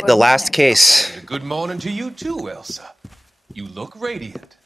right, the last case. Good morning to you too, Elsa. You look radiant.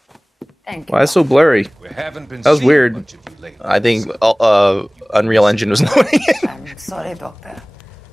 Thank you. Why is so blurry? We haven't been That was weird. much of you lately. I think uh, uh, Unreal Engine was loading it. I'm sorry, Doctor.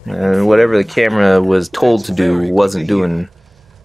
And whatever the camera was told to That's very do wasn't doing.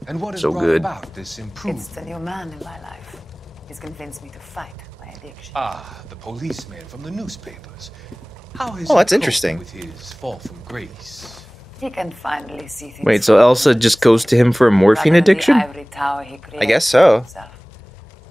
and what so good. about this improvement? It's the new man in my life. He's convinced me to fight my addiction. Ah, the policeman from the newspapers. How has Oh, that's interesting. With his fall from grace. He can finally see things. Wait, so Elsa just goes to him for a morphine Rather than the addiction? ivory tower he created guess so. himself.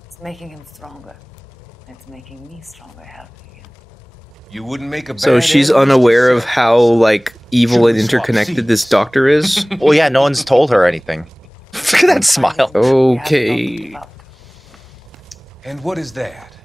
It's making him stronger. It's making me stronger helping him. You wouldn't make a So she's unaware of how like evil and interconnected this doctor is. Well, yeah, no one's told her anything. Look at that smile. We have not Okay. And what is that?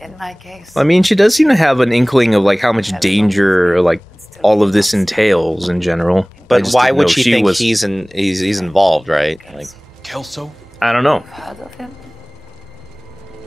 In my case, I mean, she does seem to have an inkling of like how much danger like all of this entails in general. But why would know she, think was- he's in? He's he's involved, right? Like, Kelso? I don't know. heard of him?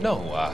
No, uh,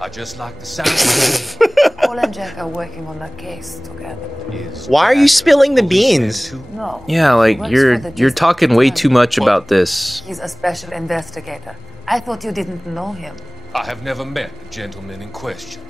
I just like the sound Paul and Jack are working on that case together. Why are you spilling the beans? No. Yeah, like you're you're talking way too much about this. He's a special investigator. I thought you didn't know him. I have never met the gentleman in question.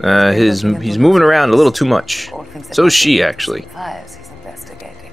Uh, his he's moving around a little too much. Paul thinks that So is she actually. Fires he's investigating.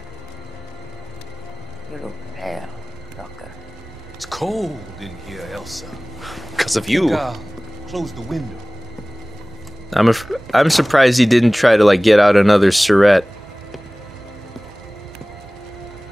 You look pale, Doctor. It's cold in here, Elsa. because of you. I'll close the window. I'm af- I'm surprised he didn't try to like get out another syrette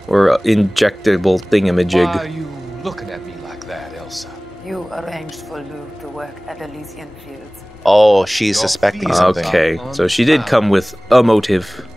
or injectable Why are you looking at me like that, Elsa? You arranged for Lou to work at Elysian Fields. Oh, she's Your suspecting feet. something. Okay, so she did come with a motive.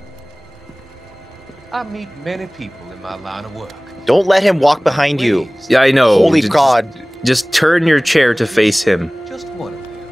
I meet many people in my line of work. Don't let him walk behind you. Yeah, I know. Holy J- God. Just turn your chair to face him. Just one of them.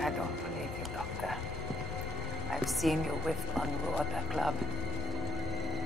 I don't believe you, Doctor. I've seen you with Monroe at that club.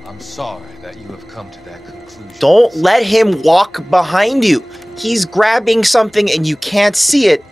I'm sorry that you have come to that conclusion. Don't let him walk behind you. He's grabbing something and you can't see it.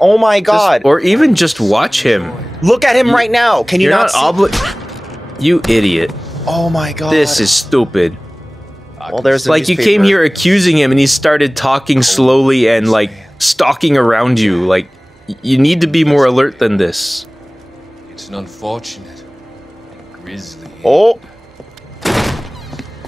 Oh my Just- god. or even just watch him. Look at him right now. Can you You're not, not see? obli- You idiot. Oh my god. This is stupid. Well, there's Like you came here accusing him and he started talking oh. slowly and like stalking around you. Like you need to be more alert than this. It's an unfortunate and grisly. Oh,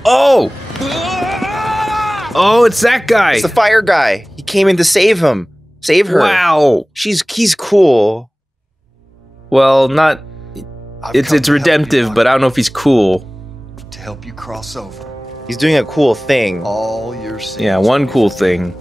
Oh! Oh, it's that guy. it's the fire guy. He came in to save him. Save her. Wow. She's he's cool. Well, not I've it's it's to help you, redemptive, but I don't know if he's cool. to help you cross over. He's doing a cool thing. All your sins. Yeah, one cool thing.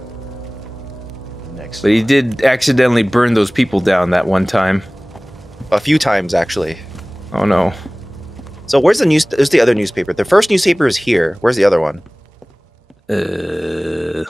Next But he did accidentally burn those people down that one time. A few times actually. Oh no. So where's the news? There's the other newspaper. The first newspaper is here. Where's the other one? Uh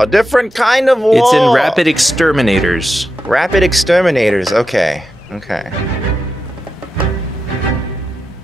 A different kind of wall. It's in Rapid Exterminators. Rapid exterminators. Okay. Okay.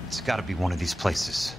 It's got to be one of these places.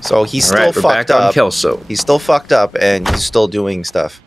So he's All right, still we're fucked back on up. Kelso. He's still fucked up, and he's still doing stuff.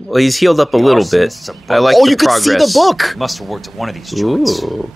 Well, he's healed up a The little bit. arsonist's a I like oh, the you could see the book. Must have worked at one of these joints. Ooh.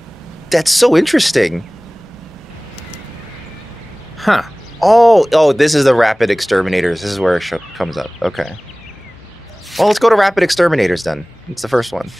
That's so interesting. Huh. Oh, oh, this is the rapid exterminators. This is where it comes up. Okay. Well, let's go to rapid exterminators then. It's the first one.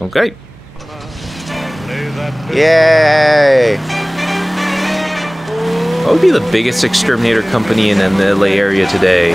Okay. Yay! What would be the biggest exterminator company in the LA area today?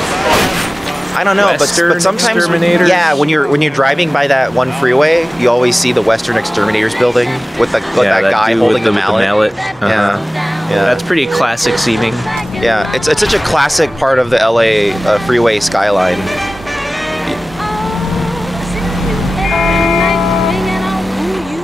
I don't know, but, Western but sometimes, Exterminators? yeah, when you're when you're driving by that one freeway, you always see the Western Exterminators building with the with yeah, that, guy dude holding with the, mallet. Uh-huh. Yeah, yeah, That's pretty classic seeming. yeah. It's it's such a classic part of the LA uh, freeway skyline.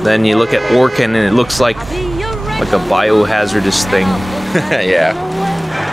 Then you look at Orkin and it looks like like a biohazardous thing. yeah,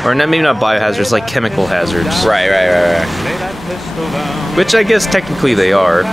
Or not, maybe not biohazards, like chemical hazards. right, right, right, right. Which I guess technically they are.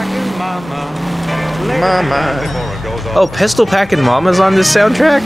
Mama. Oh, Pistol Packin' Mama's on this soundtrack?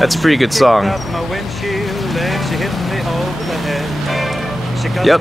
That's a pretty good song. Yep.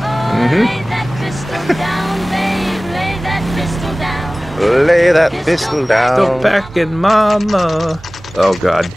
Mm-hmm. Lay that pistol down, babe. Lay that pistol down. Lay that pistol down. Go back and mama. Oh god.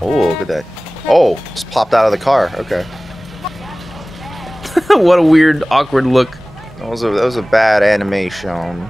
Oh, look at that. Oh, just popped out of the car. Okay. what a weird, awkward look. That was a that was a bad animation.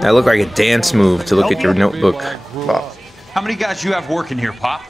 That looked like a dance move to look at your notebook. Wow. How many guys you have working here, Pop?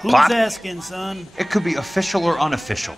Who's Pop. asking, son? It could be official or unofficial.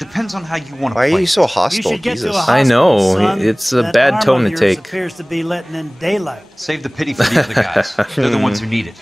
Depends on how you want to Why play. are you so hostile, should get Jesus? to a I hospital, know, son. it's a That bad arm tone of to yours take. appears to be letting in daylight. Save the pity for the other guys. They're the ones who need it.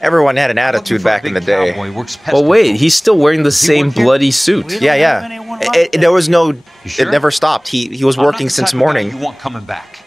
Everyone had an attitude back in the day. cowboy, Well, wait, control. he's still wearing the same work here? bloody suit. Yeah, yeah. anyone It- like it- there was no. sure? It never stopped. He he was I'm working since type of guy morning. You want coming back?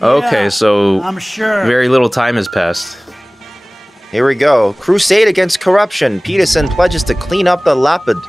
Okay, Yeah, so I'm sure. very little time has passed. Here we go. Crusade against corruption. Peterson pledges to clean up the Lapid.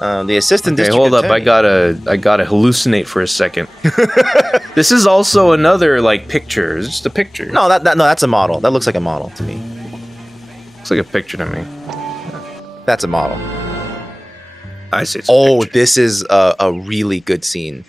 Uh, the assistant Okay, hold up. I gotta, I gotta hallucinate for a second. this is also another like picture. It's just a picture. No, that, that no, that's a model. That looks like a model to me. looks like a picture to me. That's a model. I see. it's a Oh, picture. this is a, a really good scene.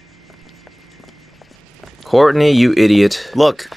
Courtney, you idiot. Look,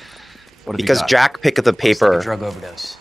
What have because you got? Jack picked up the Looks like paper. drug overdose.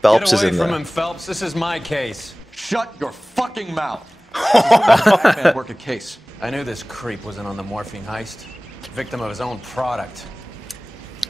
Phelps Get is away in from there. him, Phelps. This is my case. Shut your fucking mouth. Can't work a case. I knew this creep wasn't on the morphine heist. Victim of his own product.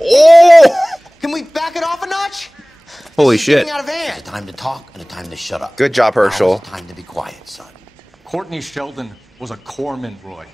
Oh! Can we back it off a notch? Holy This is getting shit. out of hand. There's a time to talk and a time to shut up. Good job, Herschel. Now's time to be quiet, son. Courtney Sheldon was a corpsman, Roy.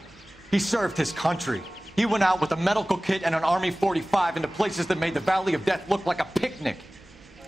He served his country. He went out with a medical kit and an Army 45 into places that made the Valley of Death look like a picnic.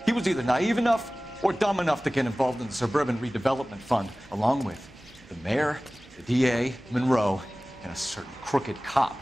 He was either naive enough or dumb enough to get involved in the Suburban Redevelopment Fund, along with the mayor, the DA, Monroe, and a certain crooked cop.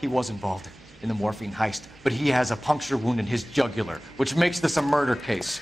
He was involved in the morphine heist, but he has a puncture wound in his jugular, which makes this a murder case.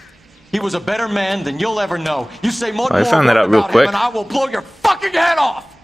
He was a better man than you'll ever know. You say oh, one I more found that out real quick. and I will blow your fucking head off.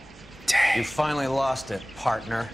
Dang. You finally lost it, partner.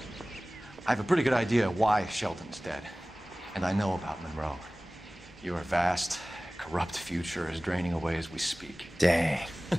I have a pretty good idea why Sheldon's dead, and I know about Monroe. Your vast, corrupt future is draining away as we speak. Dang.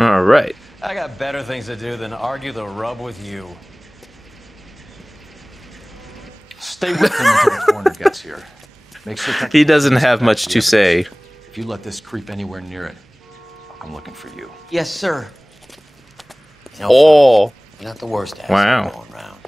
All right. I got better things to do than argue the rub with you. Stay with him until the coroner gets here. Make sure He doesn't have much to say. If you let this creep anywhere near it, I'll come looking for you. Yes, sir. You know, Oh. You're not the worst ass Wow. going around.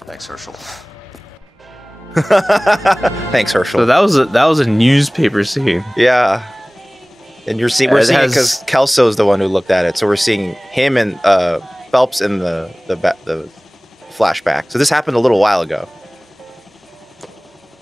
Thanks, Herschel. Thanks, Herschel. So that was a that was a newspaper scene. yeah. And you're seeing we're It seeing it because Kelso's the one who looked at it. So we're seeing him and uh, Phelps in the the the flashback. So this happened a little while ago.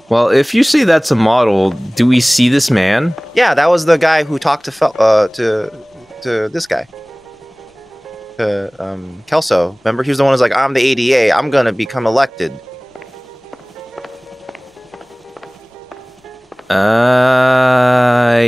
Well, if you say that's a model, do we see this man? Yeah, that was the guy who talked to Fel- uh, to to this guy. To um, Kelso. Remember, he was the one who's like, "I'm the ADA. I'm gonna become elected." I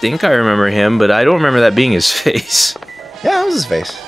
think I remember him, but I don't remember that being his face. Yeah, that was his face.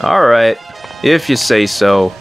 All right, if you say so.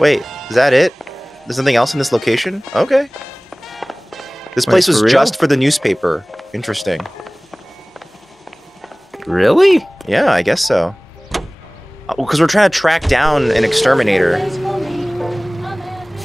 Wait, is that it? There's nothing else in this location? Okay. This Wait, place was just for the newspaper. Interesting. Really? Yeah, I guess so. Uh, because we're trying to track down an exterminator.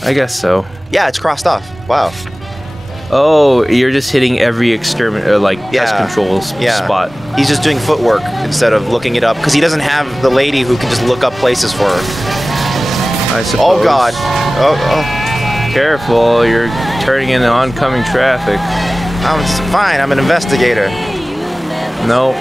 I guess so. Yeah, it's crossed off. Wow. Oh, you're just hitting every experiment, uh, like Yeah. pest control Yeah. spot. He's just doing footwork instead of looking it up because he doesn't have the lady who can just look up places for her. I suppose. Oh God. Oh, oh. Careful, you're turning into oncoming traffic. I'm fine. I'm an investigator. No,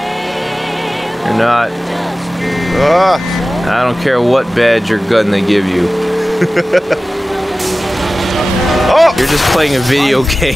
you're not. Ugh. I don't care what badge or gun they give you. Just playing a video game.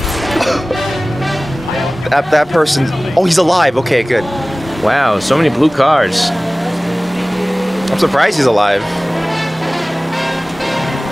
that that person. Oh, he's alive. Okay, good. Wow, so many blue cars. I'm surprised he's alive.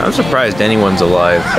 I'm surprised anyone's alive.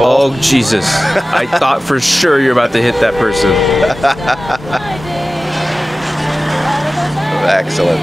oh Jesus! I thought for sure you're about to hit that person. Excellent.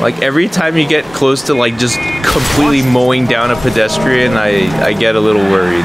Like every time you get close to like just completely mowing down a pedestrian, I I get a little worried.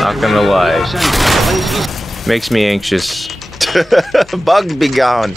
Not gonna lie. Makes me anxious. Bug be gone.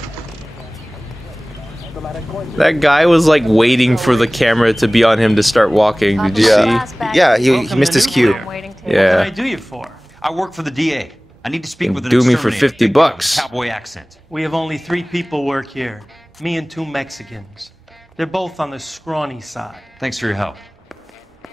That guy was like waiting for the camera to be on him to start walking. Did you Yeah. see? Yeah, he, he missed his cue. What can I Yeah. do you for? I work for the DA. I need to speak with an do me for 50 Big guy with a bucks. Cowboy accent. We have only three people work here. Me and two Mexicans. They're both on the scrawny side. Thanks for your help.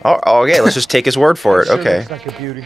Oh, oh okay, let's just take his word for it. Okay. like a beauty.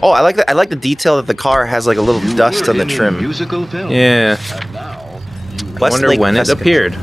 Oh, I like that. I like the detail that the car has like a little dust on the trim. Musical film. Yeah. I wonder Westlake when it Pest appeared.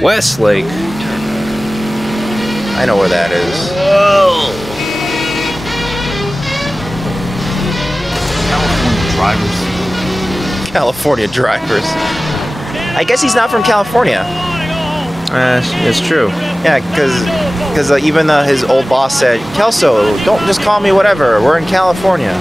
Westlake. I know where that is. Whoa. California Drivers. California drivers. I guess he's not from California. Uh, it's true. Yeah, because because uh, even uh, his old boss said, Kelso, don't just call me whatever. We're in California,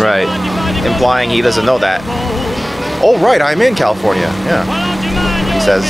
Right. implying he doesn't know that. Oh, right, I'm in California. Yeah, he says.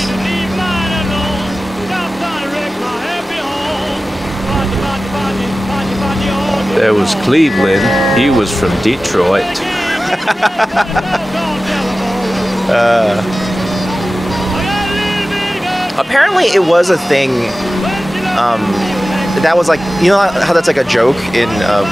There was Cleveland. He was from Detroit. Apparently, it was a thing. Um, that was like you know how that's like a joke in uh,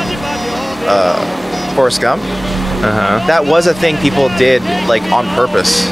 uh, Forrest Gump. Uh huh. That was a thing people did like on purpose.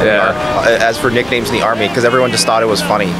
Yeah. uh, As for nicknames in the army, because everyone just thought it was funny.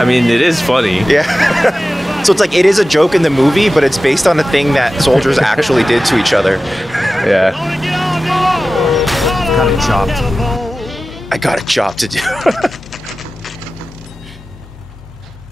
I mean, it is funny. Yeah. so it's like it is a joke in the movie, but it's based on a thing that soldiers actually did to each other. Yeah. Got a job. I got a job to do.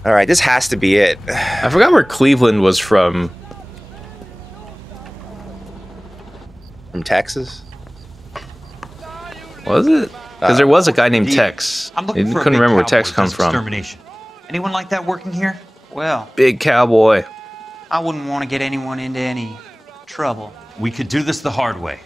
All right, this has to be it. I forgot where Cleveland was from. From Texas? Was it? Because there uh, was a guy named The- Tex. I'm looking for a couldn't remember where Tex who come from. Extermination. Anyone like that working here? Well, Big cowboy. I wouldn't want to get anyone into any trouble. We could do this the hard way.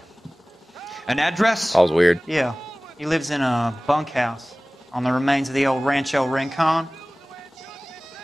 An address? That was weird. Yeah, he lives in a bunkhouse on the remains of the old Rancho Rincon.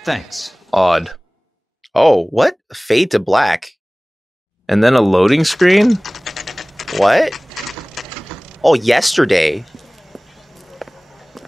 Thanks. Odd. Oh, what? Fade to black. And then a loading screen? What? Oh, yesterday.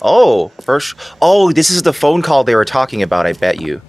Oh, first. Oh, this is the phone call they were talking about. I bet you.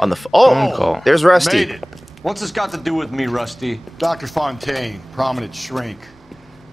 On the f- oh, Phone call. there's Rusty. Made it. What's this got to do with me, Rusty? Dr. Fontaine, prominent shrink,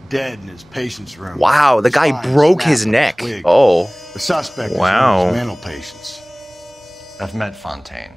dead in his patient's room. Wow, the guy Spine broke his neck. twig. Oh, The suspect Wow. is one of his mental patients. I've met Fontaine.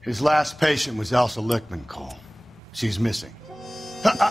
His last patient was Elsa Lichtmann, Cole. She's missing. Uh, uh,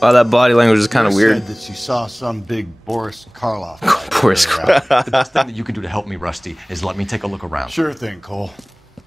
Wow, that body language is kind of Nurse weird. Said that she saw some big Boris Karloff. Boris carry her out. the best thing that you can do to help me, Rusty, is let me take a look around. Sure thing, Cole.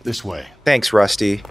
This way. thanks, Rusty.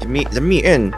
Let me let me in.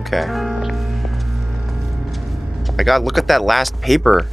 Okay. I got look at that last paper.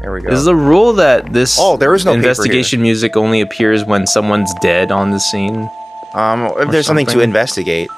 There we go. Is the rule that this Oh, there is no investigation music only appears when someone's dead on the scene? um, if there's something to investigate.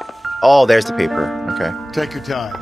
Oh, there's the paper. Okay. Take your time.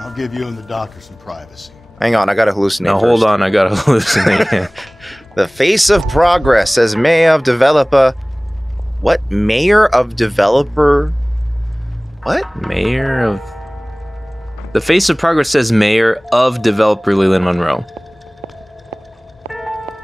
I'll give you and the doctor some privacy. Hang on, I gotta hallucinate. Now hold first. on, I gotta hallucinate. The face of progress says mayor of developer. What? Mayor of developer? What? mayor of the face of progress says mayor of developer Leland Monroe.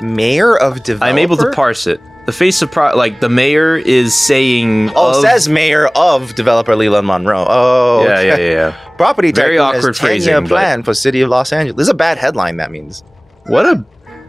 Mayor of developer? I'm able to parse it. The face of pro like the mayor is saying. Oh, of- says mayor of developer Leland Monroe. Oh, Yeah, yeah, okay. yeah, yeah. Property Very awkward 10-year phrasing, but- plan for city of Los Angeles. This is a bad headline. That means. What a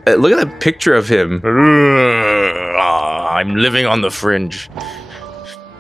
uh, look at that picture of him. Ah, I'm living on the fringe.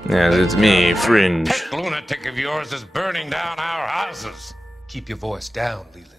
Yeah, it's me, Fringe. That lunatic of yours is burning down our houses. Keep your voice down, Leland.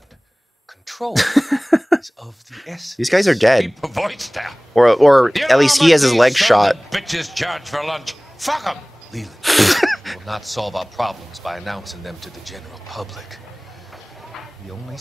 Control is of the essence. These guys are dead, voice down. or or You at least he has his leg shot. Bitches charge for lunch. Fuck them. Leland, we will not solve our problems by announcing them to the general public.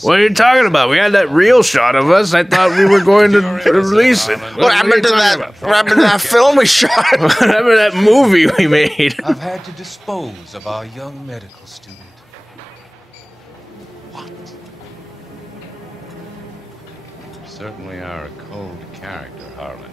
What are you talking about? We had that real shot of us. I thought we were going to release it. What happened to that? What happened to that film we shot? What happened to that movie we made? I've had to dispose of our young medical student. What? Certainly are a cold character, Harlan.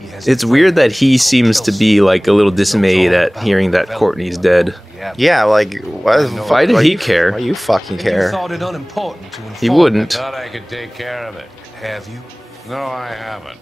It's weird that he seems to be like a little dismayed at hearing that Courtney's dead. Yeah, like why, the Why did he care? Why you fucking care? thought it unimportant to inform He wouldn't. Thought I could take care of it. Have you? No, I haven't.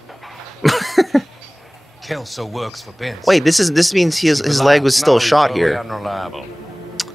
Kelso works for Benson. Wait, this is this means his his leg was still shot here. Unreliable.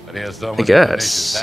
But he has so I many guess.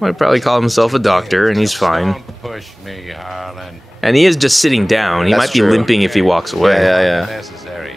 Pernicious he's got nowhere to run. Might probably call himself a doctor, and he's fine. Don't push me, Harlan. And he is just sitting down. He That's might be true. limping if he walks away. Yeah, yeah, yeah. Necessary.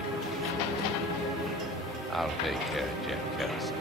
I'll take care of Jack Kelso.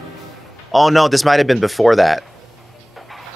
Oh no, this might have been before that.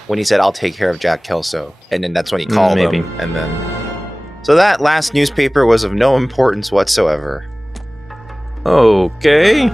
When he said, "I'll take care of Jack Kelso," and then that's when he Mm, called maybe. him, and then. So that last newspaper was of no importance whatsoever. Okay.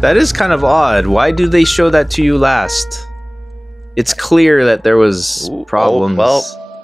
That is kind of odd. Why do they show that to you last? It's clear that there was oh, problems. Oh,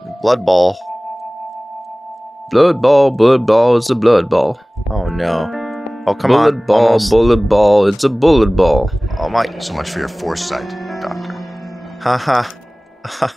well, blood ball. blood ball, blood ball, it's a blood ball. Oh no. Oh come bullet on. ball, almost. bullet ball, it's a bullet ball. Oh my. So much for your foresight, Doctor. Haha.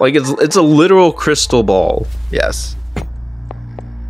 like it's it's a literal crystal ball. Yes.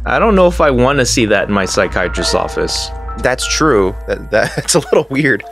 I don't know if I want to see that in my psychiatrist's office. That's true. That, that's a little weird.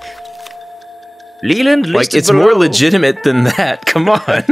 Leland Like it's more legitimate than that. Come on.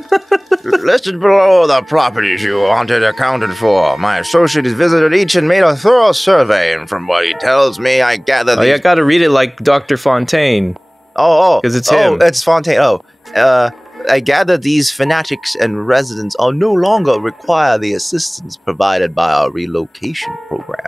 Listed below the properties you wanted accounted for. My associate has visited each and made a thorough survey, and from what he tells me, I gather oh, these yeah, I gotta read it like Dr. Fontaine. Oh, oh, 'Cause it's oh, him. it's Fontaine. Oh, uh, I gather these fanatics and residents are no longer require the assistance provided by our relocation program.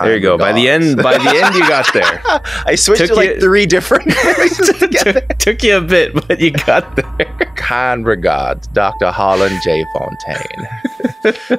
There you go. By the end, by the end, you got there. I switched Took to like you- three different together. Took you a bit, but you got there. Kind regards, Dr. Harlan J. Fontaine.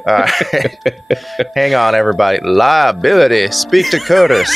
All right. Hang on, everybody. Liability. Speak to Curtis.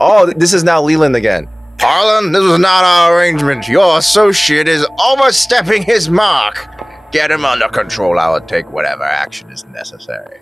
Oh, this is now Leland again. Harlan, this was not our arrangement. Your associate is overstepping his mark. Get him under control. I will take whatever action is necessary.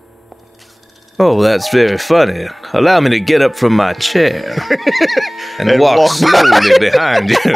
Oh, that's very funny. Allow me to get up from my chair and, And walk, walk slowly behind you.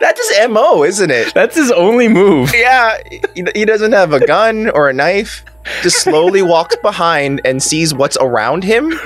That's his MO, isn't it? That's his only move. Yeah, he, doesn't have a gun or a knife. Just slowly walks behind and sees what's around him.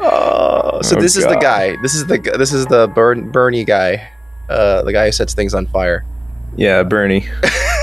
Oh, so Oh, this is the guy. This is the this is the Burn, Bernie guy. Uh, the guy who sets things on fire. Yeah, Bernie.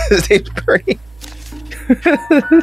His name's Bernie.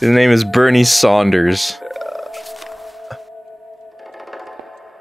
His name is Bernie Sanders.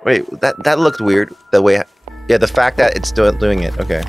Wait, that that looked weird. The way, yeah, the fact that it's doing doing it. Okay.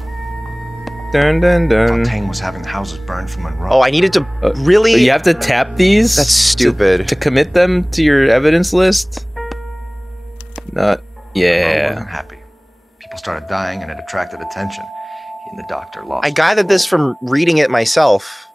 Dun dun dun. Fontaine was having the houses burned for Monroe. Oh, I needed to really. You have to tap these. That's stupid. To, commit them to your evidence list. Not. Monroe Yeah. wasn't happy. People started dying and it attracted attention. He and the doctor lost. I gathered this from reading it myself.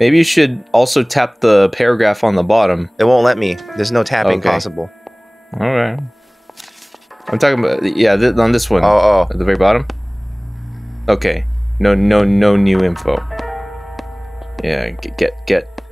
Maybe you should also tap the paragraph on the bottom. It won't let me. There's no tapping Okay. possible. All right. I'm talking about yeah, th- on this one. Oh, oh. At the very bottom. Okay. No, no, no new info. Yeah, get, get, get,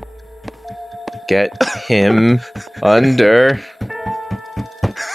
get him under.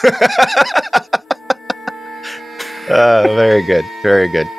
Uh, very good. Very good.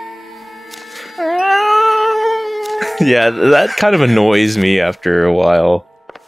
yeah, that kind of annoys me after a while.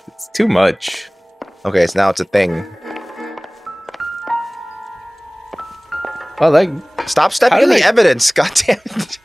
It's too much. Okay, so now it's a thing. Oh, like Stop stepping How in the they- evidence. God damn it.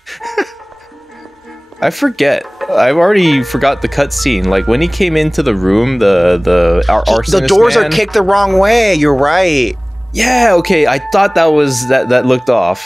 I forget. I've already forgot the cutscene. Like when he came into the room, the the ar- the arsonist doors are kicked the wrong way. You're right. Yeah, okay. I thought that was that that looked off.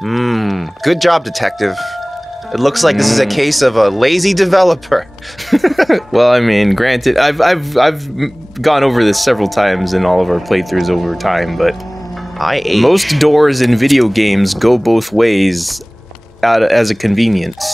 Hmm. Good job, detective. It looks like this is a case of a lazy developer. Well, I mean, granted, I've I've I've gone over this several times in all of our playthroughs over time, but I ate. most doors in video games go both ways, out as a convenience.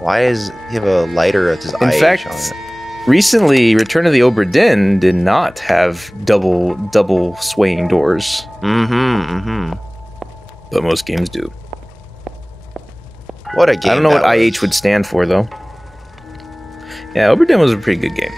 Why does he have a lighter at his In IH fact, on it? recently Return of the Obra Dinn did not have double double swaying doors. Mm-hmm. Mm-hmm. But most games do. What a game! I don't know what was. IH would stand for though. Yeah, Obra Dinn was a pretty good game.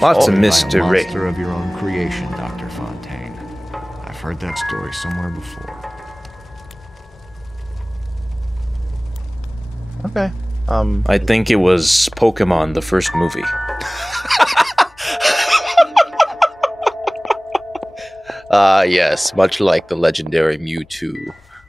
Lots oh, of mystery. Monster of your own creation, Doctor Fontaine. I've heard that story somewhere before. Okay. Um, I think it was Pokemon, the first movie. Uh, yes, much like the legendary Mewtwo.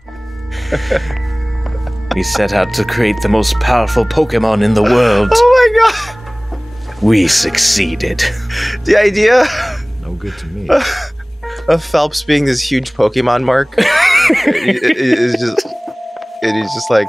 We set out to create the most powerful Pokemon in the world. Oh my god! We succeeded. The idea No good to me. of Phelps being this huge Pokemon mark it- it- it is just. It is just like.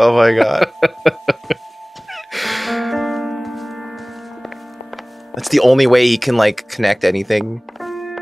Oh my god. That's the only way he can like connect anything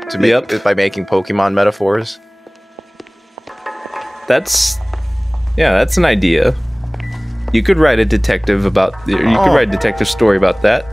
to make Yep. is by making Pokemon metaphors. That's yeah, that's an idea. You could write a detective about you Oh. could write a detective story about that.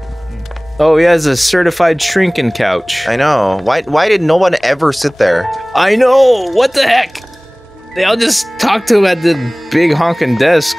Oh, he has a certified shrinking couch. I know. Why why did no one ever sit there? I know. What the heck? They all just talk to him at the big honking desk.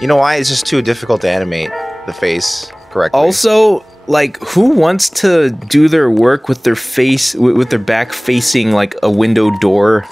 You know why? It's just too difficult to animate the face correctly. Also, like, who wants to do their work with their face with, their back facing like a window door?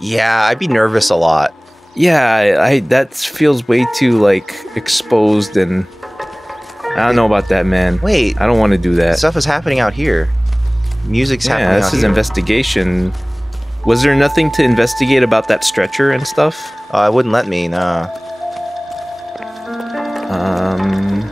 Yeah, I'd be nervous a lot. Yeah, I, I that feels way too like exposed and I don't know about that, man. Wait, I don't want to do that. stuff is happening out here. Music's yeah, happening this out is here. investigation. Was there nothing to investigate about that stretcher and stuff? Uh, it wouldn't let me. Nah. Um,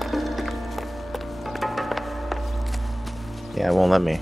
Yeah, it won't let me.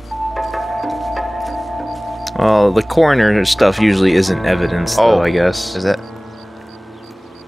well, the coroner stuff usually isn't evidence, though. Oh. I guess. Is that?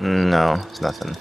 No, it's nothing.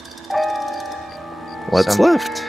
What's Some- left?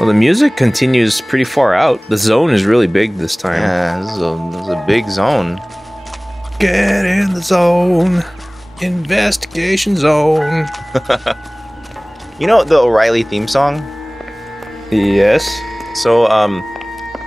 Well, the music continues pretty far out. The zone is really big this time. Yeah, this is a this is a big zone. Get in the zone. Investigation zone. You know the O'Reilly theme song? Yes. So, um,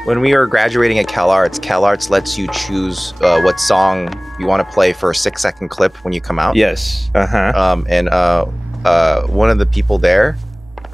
when we were graduating at CalArts, CalArts lets you choose uh, what song you want to play for a six second clip when you come out. Yes. Uh huh. Um, and uh, uh, one of the people there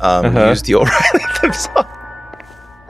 um, Uh-huh. used the O'Reilly theme song.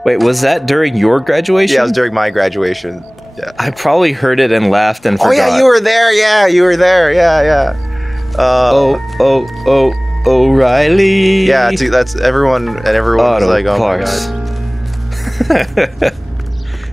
Wait, was that during your graduation? Yeah, it was during my graduation. Yeah. I probably heard it and laughed and forgot. Oh yeah, you were there. Yeah, you were there. Yeah, yeah. Uh, Oh, oh, oh, O'Reilly. yeah. Dude, that's everyone, and everyone was like, "Oh parts. my god."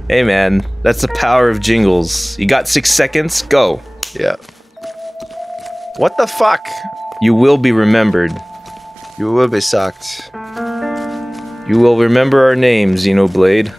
hey man, that's the power of jingles. You got six seconds. Go. Yeah. What the fuck? You will be remembered. You will be sucked. You will remember our names, Xenoblade.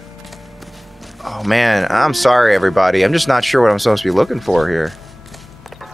Oh man, I'm sorry, everybody. I'm just not sure what I'm supposed to be looking for here.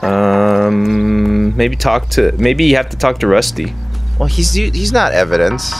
Um, maybe talk to. Maybe you have to talk to Rusty. Well, he's he's not evidence.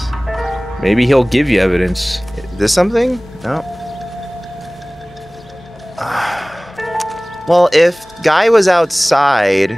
Maybe he'll give you evidence. Is this something? No. Well, if guy was outside,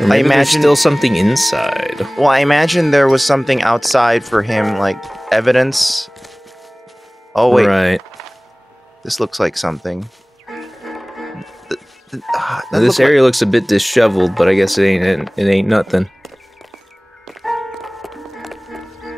I imagine still something inside. Well, I imagine there was something outside for him, like evidence. Oh wait, Right. this looks like something. Th- th- ah, this like- area looks a bit disheveled, but I guess it ain't it, it ain't nothing.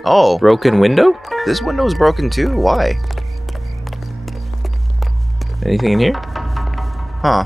oh, Broken window? this window is broken too. Why? Anything in here? Huh?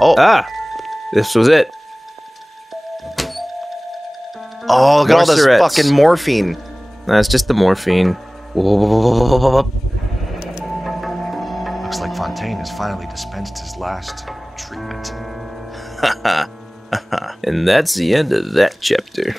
Oh, Ah, this was it. oh, look at all more this fucking morphine. That's just the morphine. Looks like Fontaine has finally dispensed his last treatment. And that's the end of that chapter.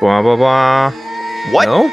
Blah blah blah. What? No?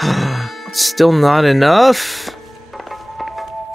Still not enough?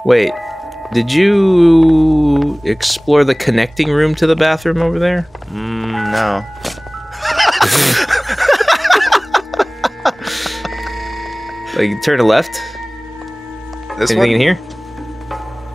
Wait, did you explore the connecting room to the bathroom over there? Mm, no. Like, turn to left? This Anything one? in here?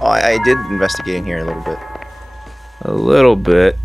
Oh, I, I did investigate in here a little bit. A little bit.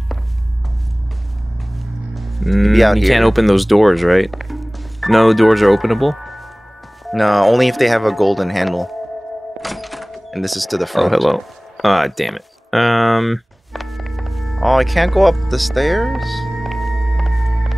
Mm, you here. can't open those doors, right? No doors are openable? No, only if they have a golden handle. And this is to the front. Oh, hello. Ah, damn it. Um, Oh, I can't go up the stairs.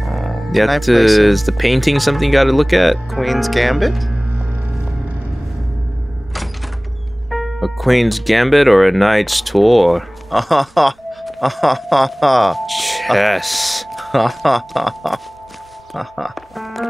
Oh, you can I have to, place the painting something you gotta look at? Queen's Gambit. A queen's gambit or a knight's tour? Chess.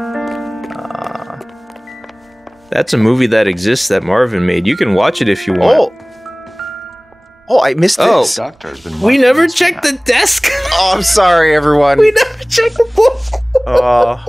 That's a movie that exists that Marvin made. You can watch it if you want. Oh. Oh, I missed Oh. this. Doctor's been we never checked the desk. Oh, I'm sorry, everyone. we never checked the book. Oh,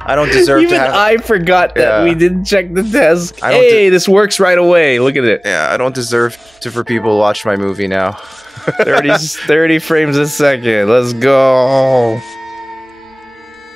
I don't deserve Even to have. I forgot that Yeah. we didn't check the desk. I don't Hey, this works right away. Look at it. yeah, I don't deserve to for people to watch my movie now. 30, 30 frames a second. Let's go.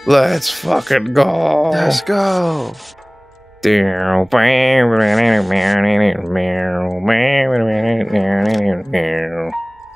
Let's fucking go. Let's go.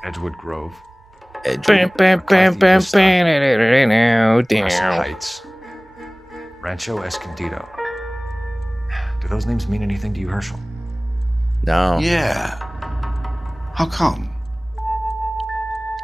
Edgewood Grove. Bam. Heights. Rancho Escondido. Do those names mean anything to you, Herschel? No. Yeah. How come?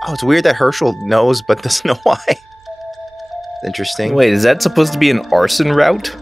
Oh, it's weird that Herschel knows but doesn't know why. Interesting. Wait, is that supposed to be an arson route?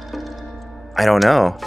I don't know.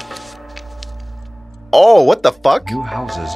Oh, what the fuck? New houses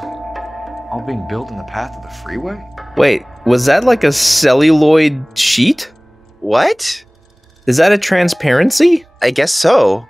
all being built in the path of the freeway? Wait, was that like a celluloid sheet? What? Is that a transparency? I guess so.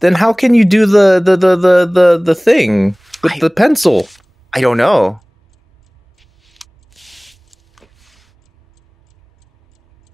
Then how can you do the the the the the, the thing with the pencil? I don't know.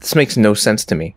This makes no sense to me.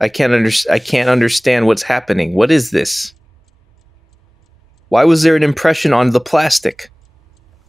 I can't under I can't understand what's happening. What is this? Why was there an impression on the plastic?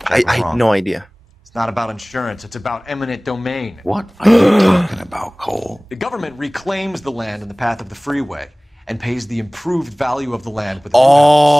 I, I had no idea. It's not about insurance, it's about eminent domain. What are you talking about, Cole? The government reclaims the land in the path of the freeway and pays the improved value of the land with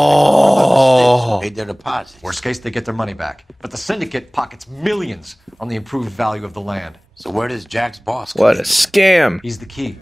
Oh. Paid their deposit. Worst case, they get their money back. But the syndicate pockets millions on the improved value of the land. So where does Jack's boss come What a in? scam. He's the key.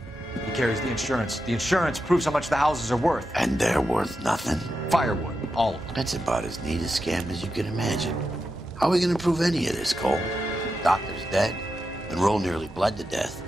He carries the insurance. The insurance proves how much the houses are worth. And they're worth nothing. Firewood, all of them. That's about as neat a scam as you can imagine. How are we going to prove any of this, Cole? Doctor's dead. Monroe nearly bled to death.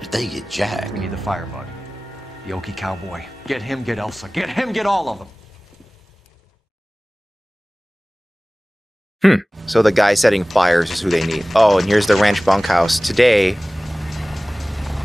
If they get Jack, We need the firebug. The Okie cowboy. Get him, get Elsa. Get him, get all of them. Hmm. So the guy setting fires is who they need. Oh, and here's the ranch bunkhouse. Today,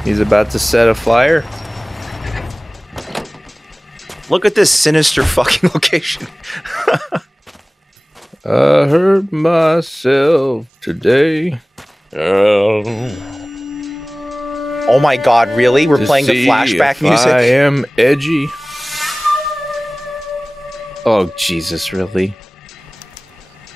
He's about to set a fire. look at this sinister fucking location. I hurt myself today. Um, oh my god, really? We're to playing the flashback music? I am edgy. Oh Jesus, really?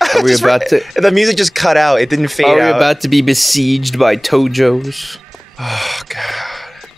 Are we Just about to? The music just cut out. It didn't fade Are we out. about to be besieged by Tojos? Oh god.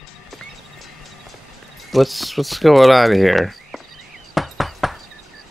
What's what's going on here?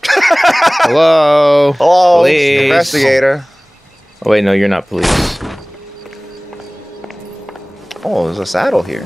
Hello. Hello, Police. investigator. Oh wait, no, you're not police. Oh, there's a saddle here.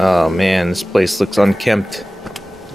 Oh man, this place looks unkempt.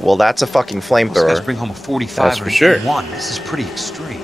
Well, that's a fucking Those guys flamethrower. bring home a 45 That's or for sure. one. This is pretty extreme.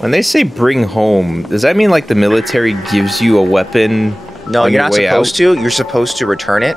When they say bring home, does that mean like the military gives you a weapon? No, you're your not supposed out? to. You're supposed to return it.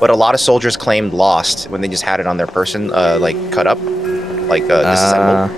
But a lot of soldiers claimed lost when they just had it on their person, uh, like cut up, like uh, disassembled.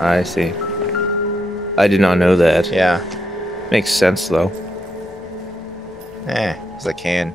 Ah, I see. I did not know that. yeah. Makes sense though. Eh, as I can.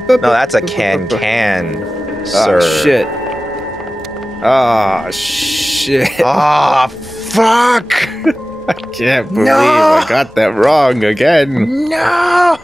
No, that's a can can, sir. Ah, shit. Ah, shit. Ah, fuck! I can't believe I got that wrong again. No!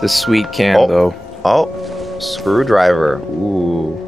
The sweet can, Oh. though. Oh, screwdriver. Ooh,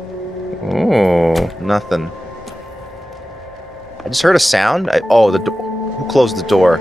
Ooh. nothing. I just heard a sound. I, oh, the door. who closed the door?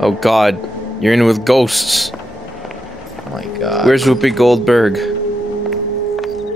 Oh, God. You're in with ghosts. Oh my god. Where's Whoopi Goldberg?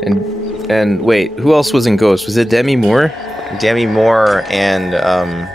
And and wait, who else was in Ghost? Was it Demi Moore? Demi Moore and um,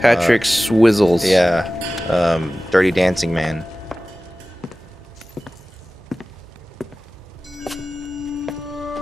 Patrick Swizzles. yeah, um, Dirty Dancing Man.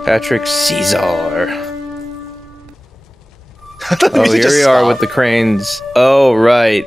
Patrick Caesar. The Oh, here we are stopped. with the cranes. Oh, right.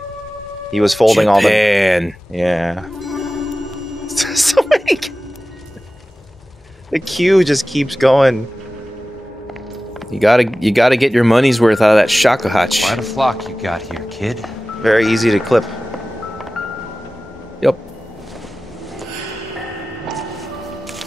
He was folding all the. Japan. Yeah. so many. The queue just keeps going. You gotta you gotta get your money's worth out of that shakuhachi. Quite a flock you got here, kid. Very easy to clip. Yep.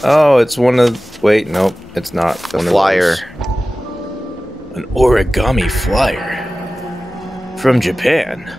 Oh, it's one of. Wait, nope, it's not. The one of flyer. those. An origami flyer from Japan.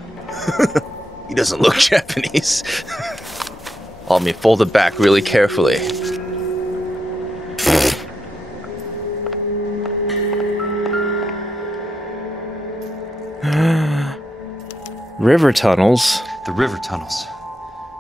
He doesn't look Japanese. Let me fold it back really carefully. River tunnels. The river tunnels.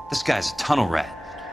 This guy's a tunnel rat.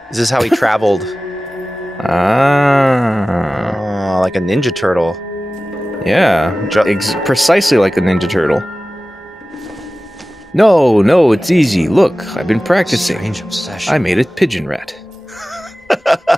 This is this how he traveled? Ah. Oh, like a Ninja Turtle. Yeah, ex- precisely like a Ninja Turtle. No, no, it's easy. Look, I've been practicing. Strange obsession. I made a pigeon rat.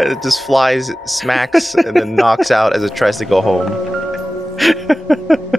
It just flies, smacks, and then knocks out as it tries to go home.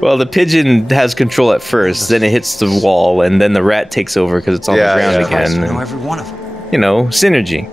Well, the pigeon has control at first, then it hits the wall, and then the rat takes over because it's on Yeah, the ground yeah. Christ, again. you know every one of them. you know, synergy.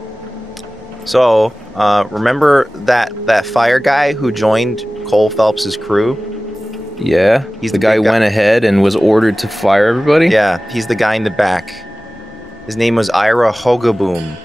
So, uh, remember that that fire guy who joined Cole Phelps's crew? Yeah, He's the the guy big guy. went ahead and was ordered to fire everybody. Yeah, he's the guy in the back. His name was Ira Hogeboom.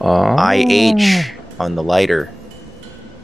Oh. IH on the lighter.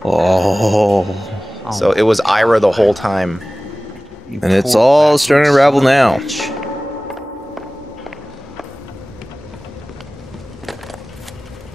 Oh. So it was Ira the whole time. And it's all starting to unravel now.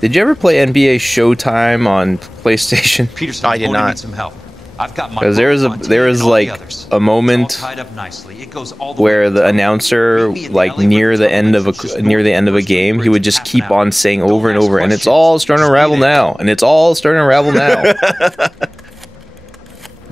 Did you ever play NBA Showtime on PlayStation? Petersen, I did going to not. need some help. I've got my Because there was a Monty there and was all the like a moment tied up nicely. It goes all the where the announcer like near the end of a near the end of a game he would just keep on saying over and over and it's all starting to unravel now and it's all starting to unravel now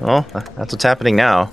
Well, that's what's happening now.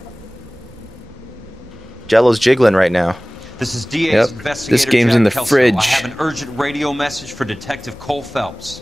Jello's jiggling right now. This is DA's Yep. investigator. This game's Jack in the Kelso. fridge. I have an urgent radio message for Detective Cole Phelps.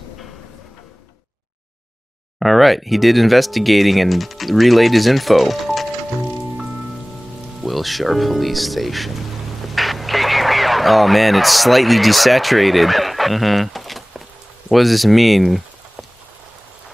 all right he did investigating and relayed his info Wilshire Police Station. oh man it's slightly desaturated mm-hmm. what does this mean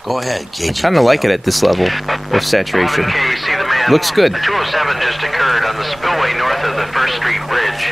Go ahead, I kind of like it at this level of saturation looks good 207 just occurred on the spillway north of the First Street Bridge.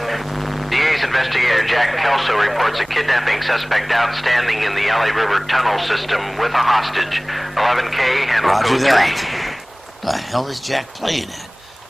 DA's investigator Jack Kelso reports a kidnapping suspect outstanding in the LA River tunnel system with a hostage. 11K, handle Roger code that. The hell is Jack playing at?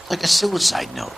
Like a suicide note.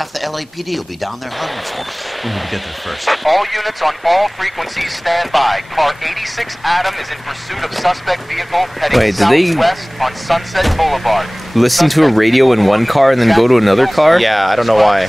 Half the LAPD will be down there hunting for us. We need to get there first. All units on all frequencies stand by. Car 86 Adam is in pursuit of suspect vehicle heading Wait, did they- southwest on Sunset Boulevard. listen to a radio in one car and then go to another car Yeah, I don't know why.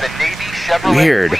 weird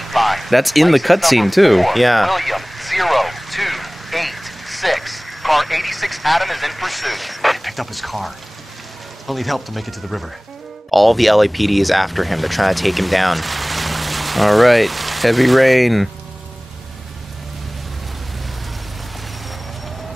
that's in the cutscene too Yeah. William 0286. Car 86 Adam is in pursuit. They picked up his car. I'll need help to make it to the river. All the LAPD is after him. They're trying to take him down. all right heavy rain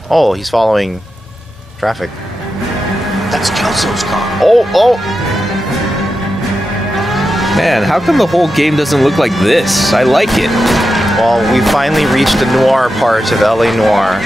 Oh, he's following traffic. That's Kelso's car. Oh, oh! Man, how come the whole game doesn't look like this? I like it. Well, we finally reached the noir part of LA Noir.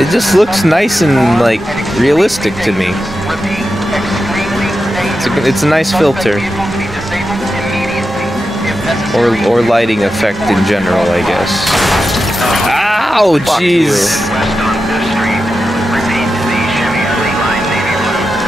It just looks nice and like realistic to me. It's a, it's a nice filter. Or or lighting effect in general, I guess. Ow, jeez.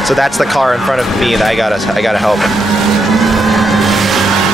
So that's the car in front of me that I gotta, I gotta help.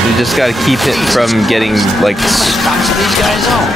You just gotta keep it from getting like. s- Knocks these guys out.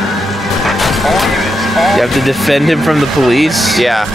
You have to defend him from the police. Yeah.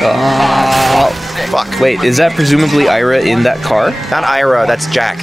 Oh, fuck. Wait, is that presumably Ira in that car? Not Ira, that's Jack.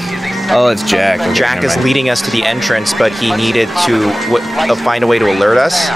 Oh, it's Jack. Okay, Jack is mind. leading us to the entrance, but he needed to w- uh, find a way to alert us.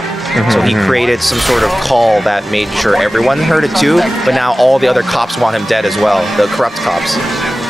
So he Mhm. created some sort of call that made sure everyone heard it too. But now all the other cops want him dead as well. The corrupt cops.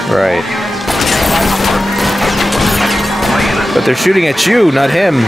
Right. But they're shooting at you, not him.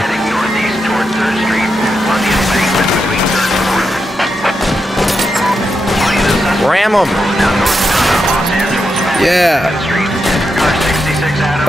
Ram him! Yeah.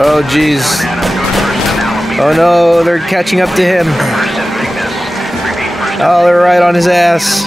Oh jeez. Oh no, they're catching up to him. Oh, they're right on his ass.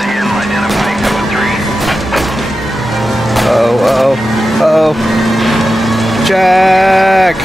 Oh, oh, oh. Jack!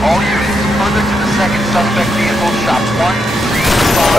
All units, further to the second suspect vehicle, shop one, three, five.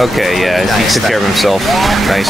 Okay, yeah, he took care of himself. Nice.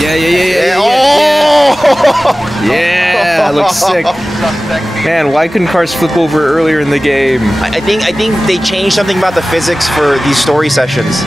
Yeah, yeah, yeah, yeah, yeah. Oh! Yeah, looks sick. Man, why couldn't cars flip over earlier in the game? I, I think I think they changed something about the physics for these story sessions.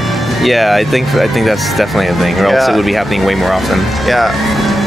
Yeah, I think I think that's definitely a thing, or else Yeah. it would be happening way more often. Yeah,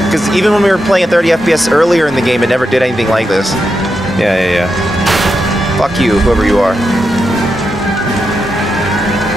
because even when we were playing at 30 FPS earlier in the game, it never did anything like this. Yeah, yeah, yeah. Fuck you, whoever you are.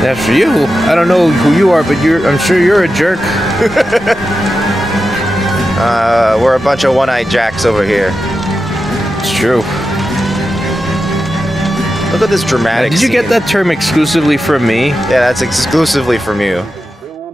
That's for you. I don't know who you are, but you're. I'm sure you're a jerk. Uh, we're a bunch of one-eyed jacks over here. It's true. Look at this dramatic. Did you get that term exclusively from me? Yeah, that's exclusively from you.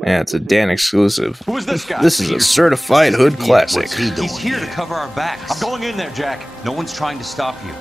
Yeah, it's a Dan exclusive. Who is this guy? This is a certified hood classic. He's here to cover our backs. I'm going in there, Jack. No one's trying to stop you.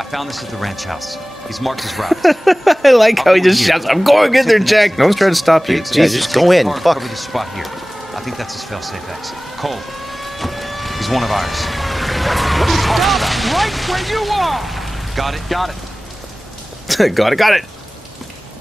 I found this at the ranch house. He's marked his route. I like how he oh, just shouts, "I'm going in there, Jack." No one's trying to stop you. Yeah, just go in. Fuck. Cover the spot here. I think that's his fail-safe exit. Cole. He's one of ours. What Stop right where you are! Got it. Got it. got it, got it.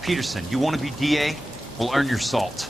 Petersen, you want to be DA? We'll earn your salt.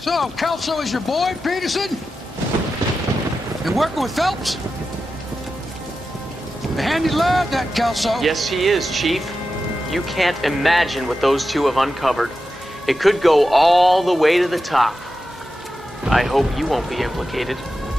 So, Kelso is your boy, Petersen? And working with Phelps? A handy lad, that Kelso. Yes, he is, Chief. You can't imagine what those two have uncovered. It could go all the way to the top. I hope you won't be implicated.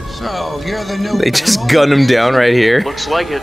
So, you're the new... They just gun him down right here. Looks like it.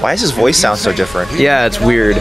Why does his voice sound so different? Yeah, it's weird.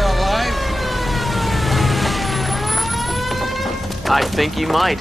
I think you might.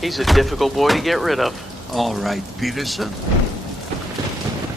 He's a difficult boy to get rid of. All right, Petersen.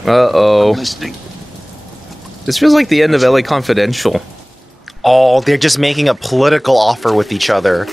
Uh oh. Listening. This feels like the end of LA Confidential. Oh, they're just making a political offer with each other.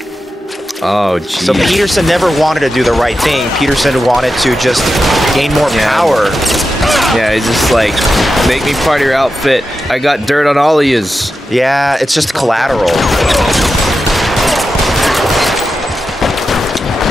Oh, jeez. So Petersen never wanted to do the right thing. Petersen wanted to just gain more power. Yeah, he's just like, make me part of your outfit. I got dirt on all of yous. Yeah, it's just collateral.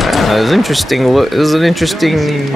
Uh, it was interesting. Look, it was an interesting.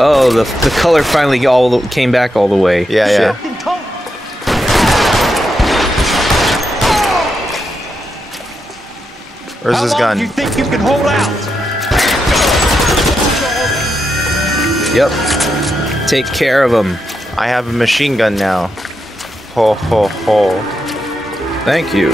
Oh, the the color finally all the, came back all the way. Yeah, yeah. Where's his gun? You think you can hold out? Yep. Take care of him. I have a machine gun now. Ho ho ho. Thank you.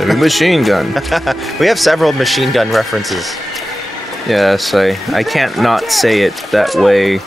A machine gun. we have several machine gun references. Yes, I I can't not say it that way.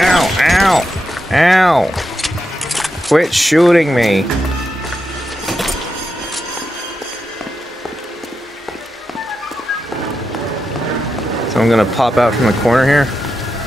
Ow! Ow! Ow! Quit shooting me. So I'm gonna pop out from the corner here.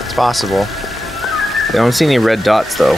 It's possible. I don't see any red dots though.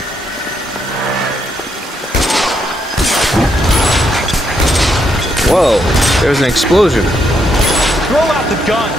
Whoa! There's an explosion. Throw out the guns.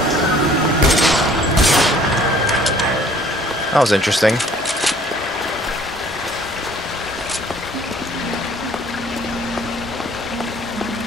That was interesting.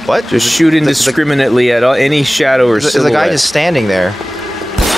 What? Just shoot indiscriminately at all, any shadow or Is the guy just standing there?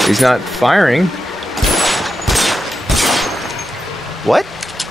He's not firing. What?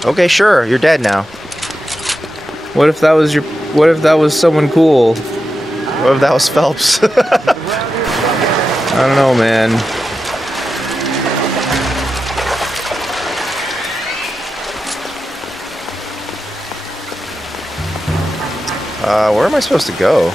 Okay, sure. You're dead now. What if that was your? What if that was someone cool? What if that was Phelps? I don't know, man. Uh, where am I supposed to go?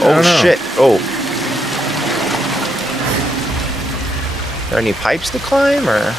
Oh shit! Oh. Are there any pipes to climb, or?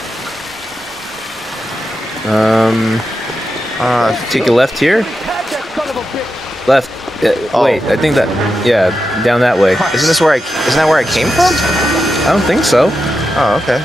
Um, Uh, take a left here. Left oh. Wait, I think that. Yeah, down that way. Isn't this where I? Isn't that where I came from? I don't think so. Oh, okay.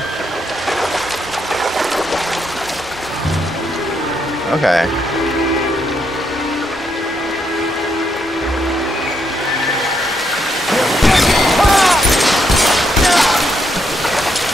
Okay.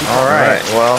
All right. All right. Well.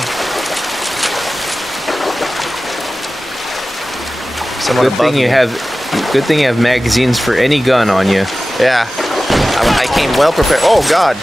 Someone Good thing me. you have Good thing you have magazines for any gun on you. Yeah. I, I came well prepared. Oh God.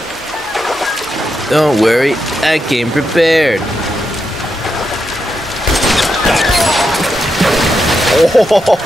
Don't worry, I came prepared. Oh,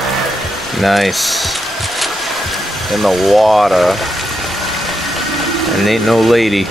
Nice. in the water. And it ain't no lady.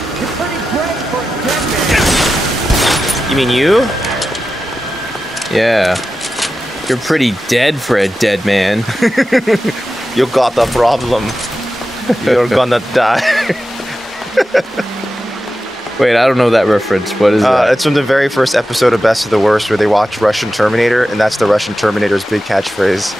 You mean you? Yeah. You're pretty dead for a dead man. You got the problem. You're gonna die. Wait, I don't know that reference. What is Uh, that? it's from the very first episode of Best of the Worst, where they watch Russian Terminator, and that's the Russian Terminator's big catchphrase.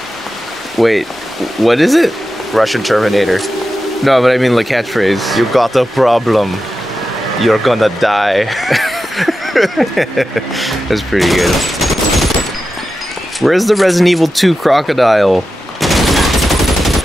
Wait, what is it? Russian Terminator. No, but I mean the catchphrase. You got a problem. You're gonna die. That's pretty good. Where's the Resident Evil 2 crocodile?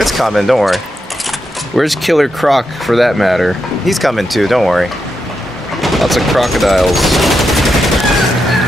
It's coming, don't worry. Where's Killer Croc for that matter? He's coming too, don't worry. Lots of crocodiles.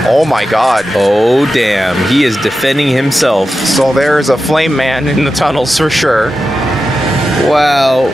Oh my god. Oh damn, he is defending himself. So there's a flame man in the tunnels for sure. Wow.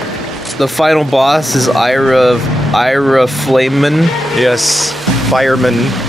The final boss is Ira Ira Flameman. Yes, fireman.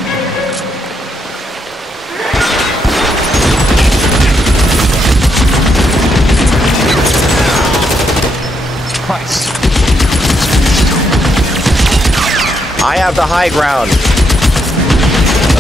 I have the high ground.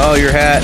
Oh, your hat.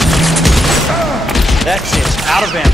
That's it. Out of ammo.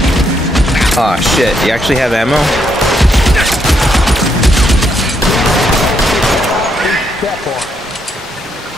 Ah shit, you actually have ammo?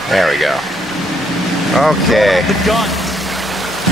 There we go. Okay. The gun.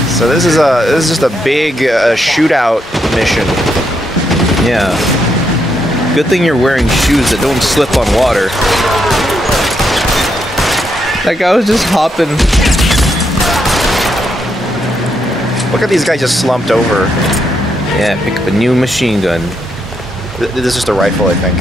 So this is a this is just a big uh, shootout mission. Yeah. Good thing you're wearing shoes that don't slip on water. That guy was just hopping. Look at these guys just slumped over. Yeah, pick up a new machine gun. This is just a rifle, I think.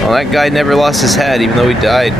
Well, that guy never lost his hat, even though he died.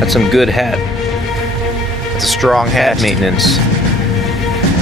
That's some good hat. It's a strong Hat hat. maintenance.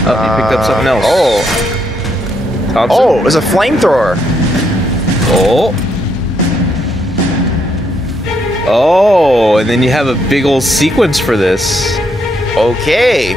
Oh, you picked up something uh, else. Oh, Thompson? oh, there's a flamethrower. Oh. Oh, and then you have a big old sequence for this. Okay.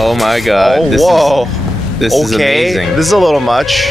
Oh my god. oh, this whoa. Is, this is amazing. This is a little much.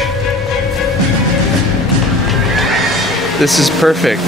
This is perfect.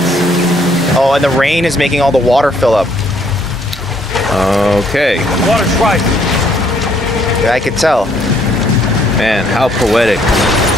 Oh, and the rain is making all the water fill up. Okay. Water's rising. Yeah, I could tell. Man, how poetic.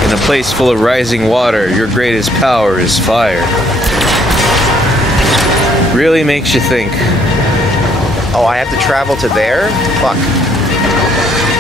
In a place full of rising water, your greatest power is fire. Really makes you think. Oh, I have to travel to there? Fuck.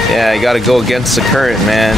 Yeah, you gotta go against the current, man.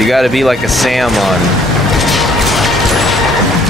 You gotta be like a salmon.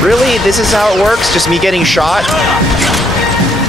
Really? This is how it works? Just me getting shot?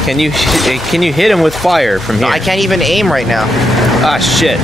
Can you can you hit him with fire from here? I can't even aim right now. Ah shit.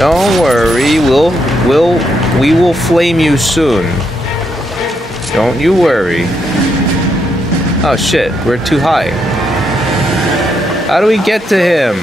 Don't worry, we'll we'll we will flame you soon. Don't you worry. Oh shit, we're too high. How do we get to him?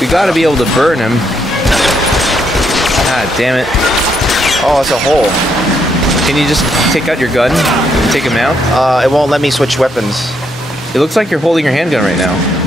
We gotta be able to burn him. Ah, damn it. Oh, it's a hole. Can you just take out your gun take him out? Uh, it won't let me switch weapons. It looks like you're holding your handgun right now.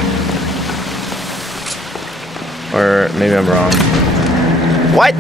Or maybe I'm wrong. What?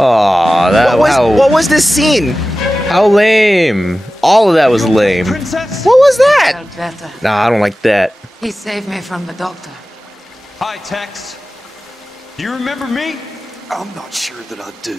Aw, that What was, how, what was this scene? how lame. All of that was lame. Princess? What was that? Felt better. Nah, I don't like that. He saved me from the doctor. Hi, Tex. Do you remember me? I'm not sure that I do.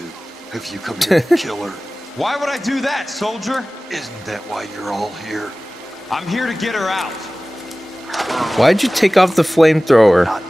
Have you come here to kill her? Why would I do that, soldier? Isn't that why you're all here? I'm here to get her out. Why'd you take off the flamethrower?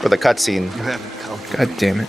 For the cutscene. You haven't come for God damn it.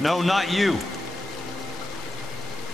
No, not you.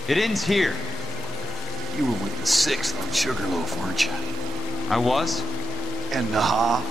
It ends here. You were with the sixth on Sugarloaf, weren't you? I was? And Naha?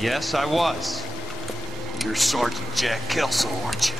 Yes, I was. You're Sergeant Jack Kelso, aren't you?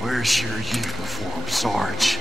Where's your uniform, Sarge?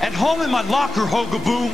At home in my locker, Hogeboom.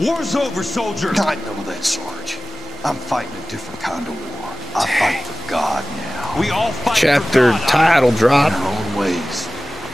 War's over, soldier. I know that, Sarge. I'm fighting a different kind of war. I fight for God now. We all fight Chapter for God. title drop. In our own ways.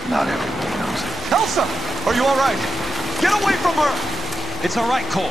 Not everyone knows it. Elsa, are you all right? Get away from her. It's all right, Cole.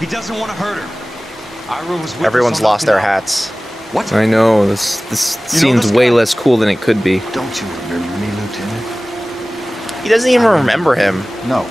He doesn't want to hurt her. Ira was with Everyone's us on lost their Okinawa. hats. What? I know this. This You know seems this way guy? less cool than it could be. Don't you remember me, Lieutenant? He doesn't even remember him. No.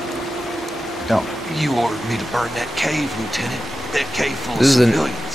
Don't. You ordered me to burn that cave, Lieutenant. That cave full This is of an- civilians.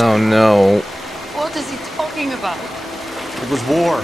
Oh no. What is he talking about? It was war.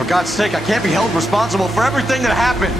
For God's sake, I can't be held responsible for everything that happened.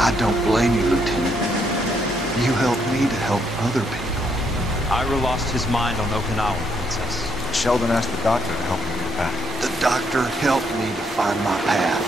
I don't blame you, Lieutenant. You helped me to help other people. Ira lost his mind on Okinawa, Princess. Sheldon asked the doctor to help me get back. The doctor helped me to find my path.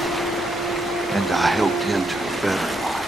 And I helped him to a better life.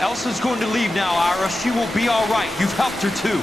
Elsa's going to leave now, Ira. She will be all right. You've helped her too.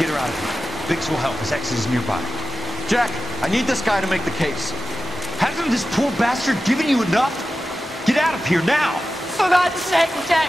Get her out of here. Biggs will help. His ex is nearby. Jack, I need this guy to make the case. Hasn't this poor bastard given you enough? Get out of here now. For God's sake, Jack!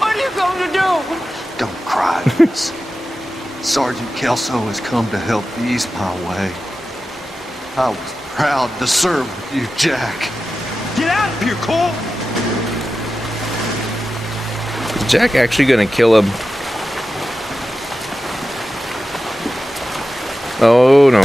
What are you going to do? Don't cry, Liz. Sergeant Kelso has come to help ease my way. I was proud to serve with you, Jack. Get out of here, Cole! Is Jack actually gonna kill him? Oh no.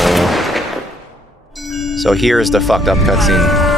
So here's the fucked up cutscene.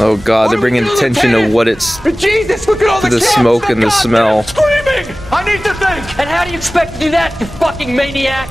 Oh god, they're bringing attention to what it's Jesus, look at all to the, the smoke and the smell. Screaming! I need to think! And how do you expect to do that, you fucking maniac?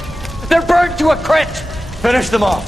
They're burned to a crisp! Finish them off.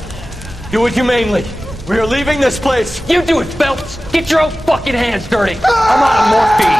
Do it humanely. We are leaving this place. You do it, Phelps. Get your own fucking hands dirty. I'm out of morphine.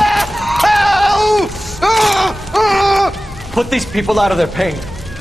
Put these people out of their pain.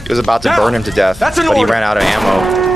He was about to Now, burn him to death, that's an but he ran out of ammo.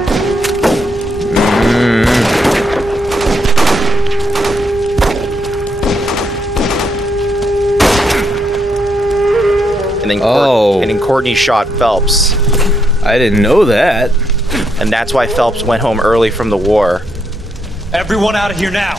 And then, Court- Oh. and then Courtney shot Phelps, I didn't know that. And that's why Phelps went home early from the war. Everyone out of here now.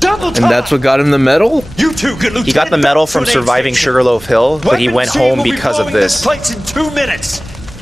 Double time. And that's what got him the medal? You two get He got the medal from surviving Sugarloaf Hill, but he went home because of this. place in two minutes.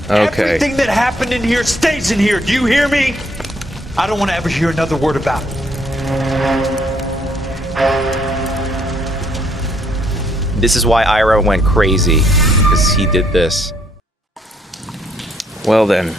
Okay. Everything that happened in here stays in here. Do you hear me? I don't want to ever hear another word about it. This is why Ira went crazy, because he did this. Well then.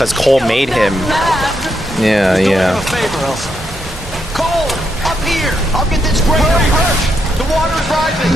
Because Cole made him. Yeah, yeah. a favor, Elsa. Cole, up here. I'll get this grader hurt. The water's rising.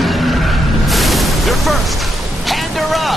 You're first. Hand her up.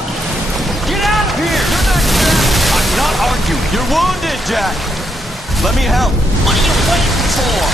Get out of here. You're not Jack. I'm not arguing. You're wounded, Jack. Let me help. What are you waiting for?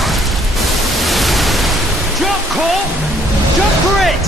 Jump, Cole! Jump for it!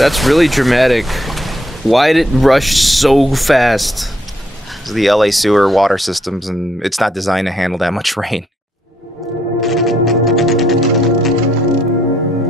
That's really dramatic. Why did it rush so fast? It's the LA sewer water systems, and it's not designed to handle that much rain.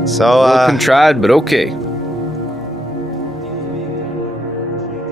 So, uh, contrived, but okay.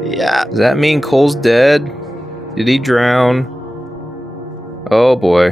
yeah. Does that mean Cole's dead? Did he drown? Oh boy.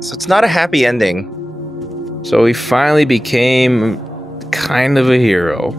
So it's not a happy ending. So he finally became kind of a hero.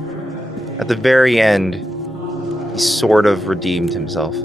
At the very end, he sort of redeemed himself.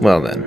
Well then.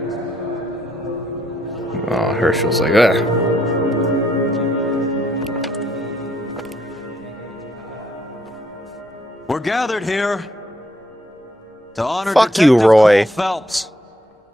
Oh, Herschel's like, ugh. We're gathered here to honor Fuck you, Roy. Cole Phelps.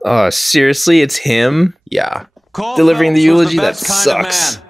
Oh, seriously? It's him? Yeah. Cole Delivering the Phelps was eulogy? That best kind of sucks. man.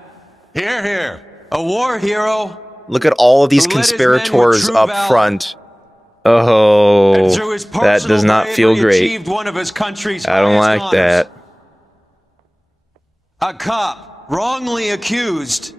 Here, here. A war hero. Look at all of these Who led his men with conspirators up front. Oh, and through his that does not feel great. One of his I don't like honors. that. A cop wrongly accused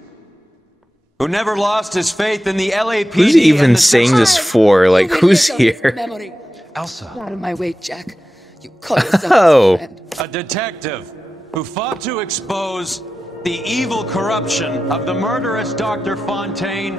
who never lost his faith in the LAPD. Who's and even saying this for? Like, who's here? Memory. Elsa. Out of my way, Jack. You call yourself Oh. A detective who fought to expose the evil corruption of the murderous Dr. Fontaine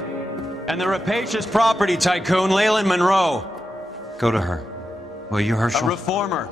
and the rapacious property tycoon Leland Monroe. Go to her. Will you, A Herschel? reformer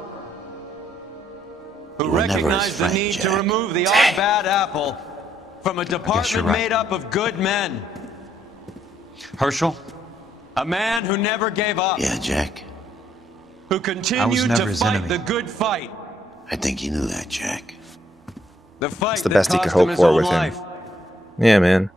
who recognized the need to remove the odd bad apple from a department right. made up of good men. Herschel? A man who never gave up. Yeah, Jack. Who continued to fight enemy. the good fight. I think you knew that, Jack. The fight It's the that best he could hope for own with him. Yeah, man.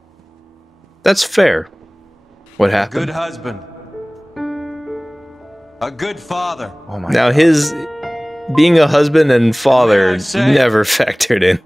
That's fair. What happened? A Good husband. A good father. Oh my Now his being a husband and father say- never factored in.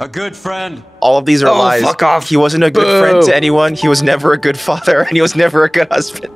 A good friend. All of these are Oh, lies. fuck off. He wasn't a good friend to anyone. He was never a good father, and he was never a good husband.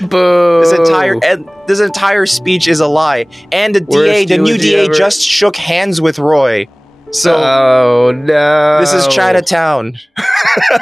Boo. This entire and this entire speech is a lie. And the Worst DA, the new DA, ever. just shook hands with Roy. So oh no. this is Chinatown.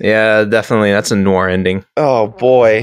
Yeah, definitely. That's a noir ending. Oh boy.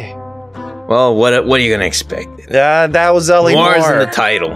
Well, what what are you gonna expect? Yeah, that was Ellie Noir's Moore. in the title.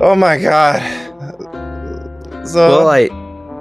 oh my god. So well, I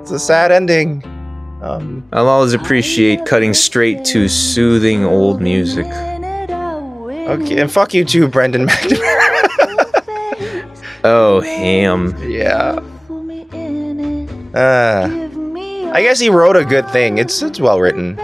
it's a sad ending. Um, I'll always appreciate cutting straight to soothing old music. okay, and fuck you too, Brendan McNamara. Oh, ham. yeah. Uh, I guess he wrote a good thing. It's it's well written.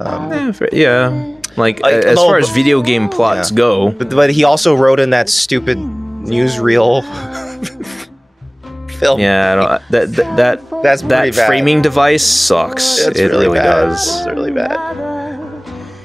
Um, Eh, Yeah, like, Like, as no, far as video game plots go, but, but he also wrote in that stupid newsreel film. yeah, I don't, that that that, That's that bad. framing device sucks. It's it really, bad. does. It's really bad.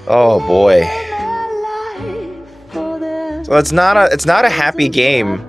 Oh boy. So it's not a it's not a happy game.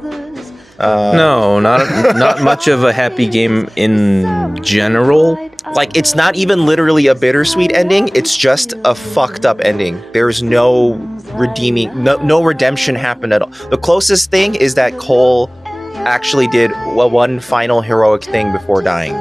Uh, No, not not much of a happy game in general. Like it's not even literally a bittersweet ending. It's just a fucked up ending. There's no redeeming, no, no redemption happened at all. The closest thing is that Cole actually did wa- one final heroic thing before dying.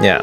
Yeah.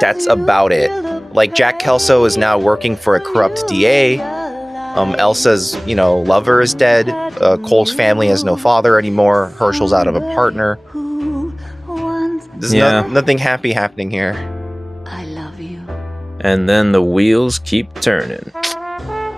That's about it. Like Jack Kelso is now working for a corrupt DA. Um, Elsa's, you know, lover is dead. Uh, Cole's family has no father anymore. Herschel's out of a partner. There's no- Yeah. nothing happy happening here. I love you. And then the wheels keep turning.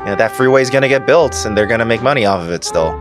Yeah, that freeway's gonna get built, and they're gonna make money off of it still.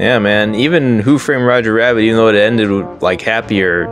Yeah, man. Even Who Framed Roger Rabbit, even though it ended with, like happier,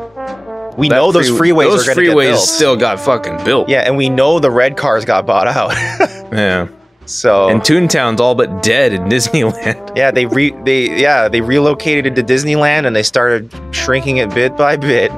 We that know those freeways those are gonna get freeways built. still got fucking built. Yeah, and we know the red cars got bought out. Yeah. So And Toontown's all but dead in Disneyland. yeah, they re they yeah they relocated it to Disneyland, and they started shrinking it bit by bit.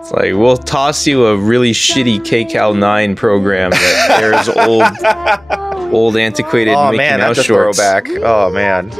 It's like we'll toss you a really shitty KCAL 9 program that airs old old antiquated oh Mickey man, Mouse that's a shorts. throwback. Oh man.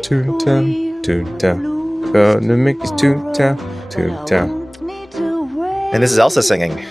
Toontown, Toontown. The Mickey's Toontown, Toontown. And this is Elsa singing.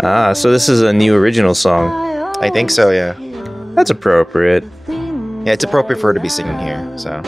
Ah, so this is a new original song. I think so. Yeah. That's appropriate. Yeah, it's appropriate for her to be singing here. So.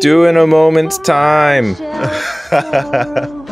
Do in a moment's time.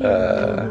Uh,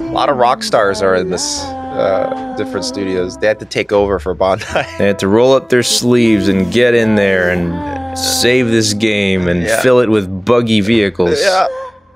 a lot of rock stars are in this uh, different studios. They had to take over for Bondi. They had to roll up their sleeves and get in there and save this game and Yeah. fill it with buggy vehicles. yeah.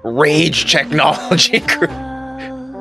Rage Technology Group.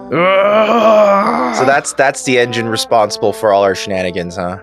So that's that's the engine responsible for all our shenanigans, huh?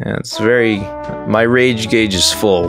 Yeah, it's very. My rage gauge is full.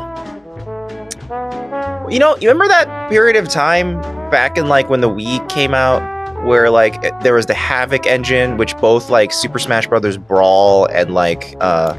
You know, you remember that period of time back in like when the Wii came out, where like there was the Havok engine, which both like Super Smash Brothers Brawl and like uh,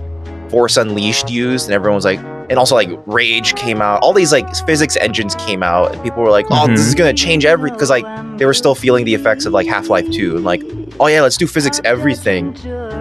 Force Unleashed used, and everyone was like, and also like Rage came out. All these like physics engines came out, and people were like, "Oh, this Mhm. is gonna change everything," because like they were still feeling the effects of like Half Life Two, and like, "Oh yeah, let's do physics everything,"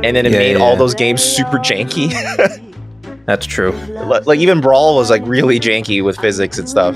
and then it Yeah, made yeah, all those games super janky. That's true. Li- like even Brawl was like really janky with physics and stuff.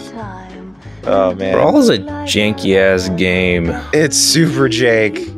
Oh man, Brawl is a janky ass game. it's super jank.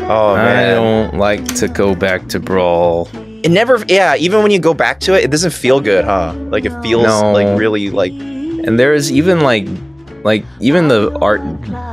Oh I don't like to go back to Brawl. It never. Yeah, even when you go back to it, it doesn't feel good, huh? Like it feels No. like really like. And there is even like, like even the art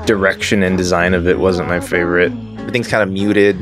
direction and design of it wasn't my favorite. Everything's kind of muted.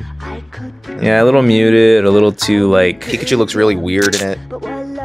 Yeah, a little muted, a little too like. Pikachu looks really weird in it.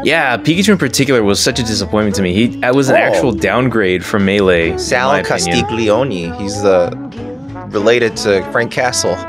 Yeah, Pikachu in particular was such a disappointment to me. He that was an Oh. actual downgrade from Melee. in Sal opinion. Castiglione. He's the related to Frank Castle.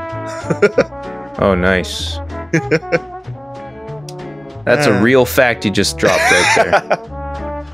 Oh, nice. That's a real fact you just dropped right there.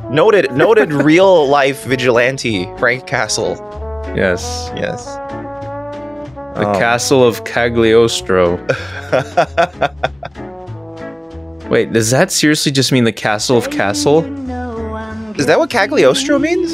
Noted, noted real life vigilante Frank Castle. yes. Yes. The Oh. castle of Cagliostro. Wait, does that seriously just mean the castle of Castle? Is that what Cagliostro means?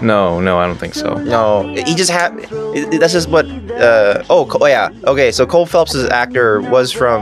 No, no, I don't think so. No, he just had. That's just what. Uh, oh, oh, yeah. Okay, so Cole Phelps' actor was from.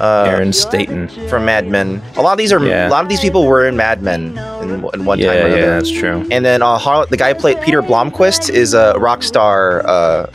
Uh, Aaron Staton from Mad Men. A lot of these are. Yeah. A lot of these people were in Mad Men in, in one time Yeah, or yeah, another. that's true. And then uh, Har- the guy who played Peter Blomquist is a Rockstar. Uh,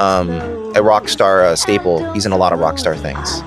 um, a Rockstar uh, staple. He's in a lot of Rockstar things.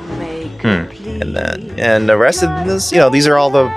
Hmm. And then and the rest of this, you know, these are all the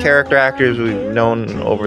character actors we've known over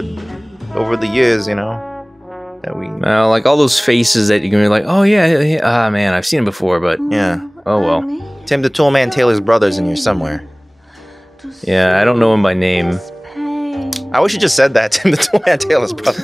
over the years. You know, that we. Now, like all those faces that you can be like, oh yeah, yeah, yeah, ah man, I've seen him before, but Yeah. oh well. Tim the Toolman Taylor's brother's in here somewhere. Yeah, I don't know him by name. I wish you just said that. Tim the Toolman Taylor's brother.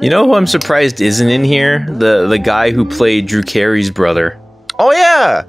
You know who I'm surprised isn't in here? The the guy who played Drew Carey's brother. oh yeah,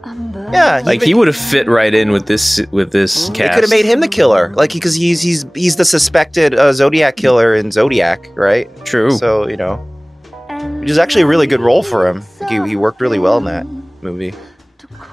yeah. Like he would have fit right in with this with this They cast. could have made him the killer, like because he's he's he's the suspected uh, Zodiac killer in Zodiac, right? True. So you know, which is actually a really good role for him. Like, he he worked really well in that movie.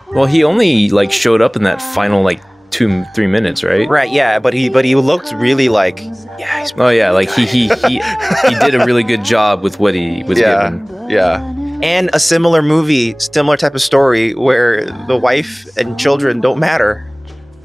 Well, he only like showed up in that final like two three minutes, right? Right. Yeah. But he but he looked really like yeah. He's, Oh yeah, like he he he he did a really good job with what he was yeah. given. Yeah. And a similar movie, similar type of story where the wife and children don't matter.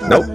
Nope.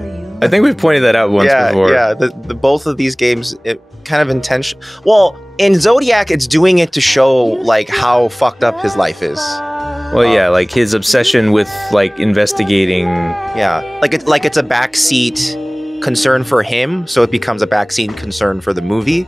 I think we've pointed that out once yeah, before. Yeah, the, the both of these games it kind of intention. Well, in Zodiac, it's doing it to show like how fucked up his life is. Well, yeah, like his obsession with like investigating. Yeah, like it's like it's a backseat concern for him, so it becomes a backseat concern for the movie.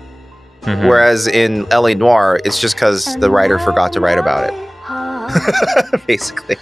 Mhm. Whereas in LA Noir, it's just because the writer forgot to write about it. Basically,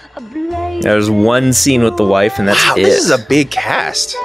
There's one scene with the wife, and that's wow, it. this is a big cast.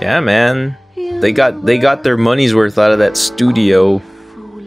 Yeah, man. They got they got their money's worth out of that studio.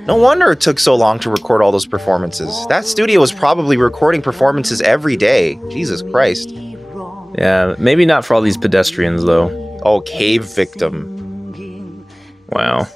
No wonder it took so long to record all those performances. That studio was probably recording performances every day. Jesus Christ. Yeah, maybe not for all these pedestrians though. Oh, cave victim. Wow.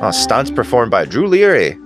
Oh, stunts performed by Drew Leary.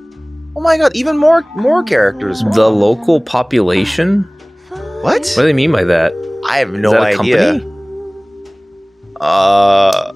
Oh my god, even more more characters. The local population? What? What do they mean by that? I have no idea. company? Uh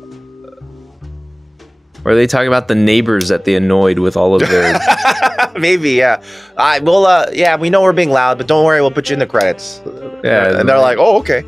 Or are they talking about the neighbors that they annoyed with all of their maybe, yeah. I will uh yeah, we know we're being loud, but don't worry, we'll put you in the credits. Yeah, and they're like, "Oh, okay."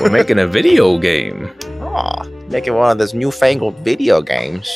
We're making a video game. Aw, making one of those newfangled video games.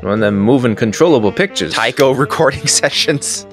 One of them moving controllable pictures. Tycho recording sessions.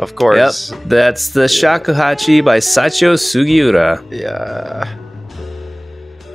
Of course. Yep, that's the Shakuhachi by Sacho Sugiura. Yeah.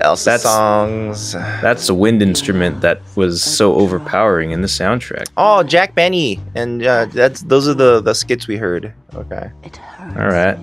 Elsa That's- songs. That's the wind instrument that was so overpowering in the soundtrack. Oh, Jack Benny, and uh, that's those are the the skits we heard. Okay. All right.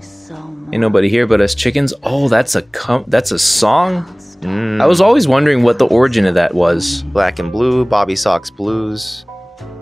Ain't nobody here but us chickens. Oh, that's a com- that's a song. Mm. I was always wondering what the origin of that was. Black and Blue, Bobby Sox Blues,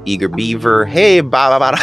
Eager Beaver. Hey, ba ba ba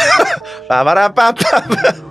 ba ba ba ba.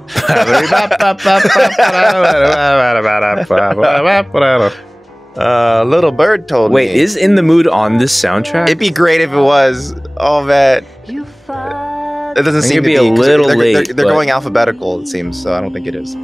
Uh, little bird told Wait, me. is In the Mood on this soundtrack? It'd be great if it was. Oh man. It doesn't seem to be a 'cause little they're, late, They're, they're but- going alphabetical, it seems. So I don't think it is.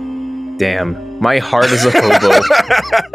Damn, my heart is a hobo.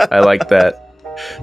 I like that.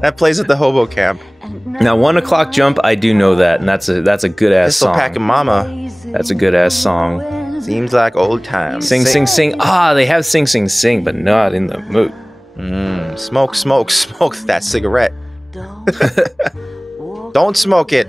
That plays at the hobo camp. Now, one o'clock jump, I do know that, and that's a that's a good ass song. packing mama. That's a good ass song. Seems like old times. Sing, sing, sing. Ah, they have sing, sing, sing, but not in the mood. Mm, smoke, smoke, smoke that cigarette. Don't smoke it.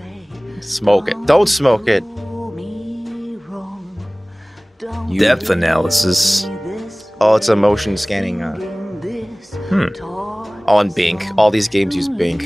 Smoke it. Don't smoke it. Depth analysis. Oh, it's a motion scanning. Uh, Hmm. And Bink. All these games use Bink.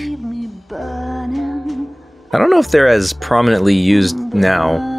I don't know if they're as prominently used now.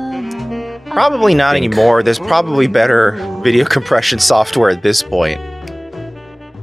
Probably not anymore. There's probably better video compression software at this point.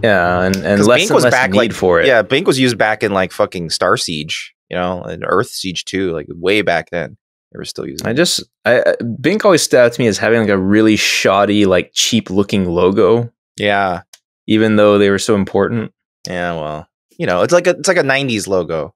Yeah, and, and less Bink and was less back need like for it. Yeah, Bink was used back in like fucking Star Siege, you know, and Earth Siege too, like way back then. They were still using. I just I I- Bink always stood out to me as having like a really shoddy, like cheap looking logo. Yeah. Even though they were so important. Yeah, well, you know, it's like a it's like a '90s logo.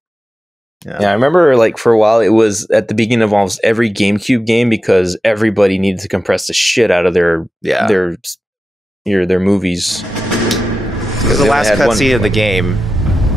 Yeah. I remember like for a while it was at the beginning of almost every GameCube game because everybody needed to compress the shit out of their Yeah. their your their movies. Because the last had one- cutscene of the game,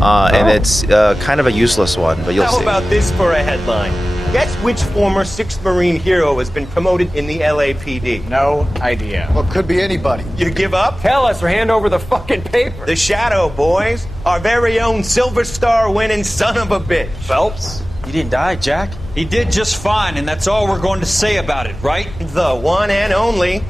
uh, and Oh. it's uh, kind of a useless one, but you'll How see. about this for a headline? Guess which former 6th Marine hero has been promoted in the LAPD? No idea. Well, could be anybody. You give up? Tell us or hand over the fucking paper. The Shadow, boys. Our very own Silver Star winning son of a bitch. Phelps? He didn't die, Jack. He did just fine, and that's all we're going to say about it, right? The one and only.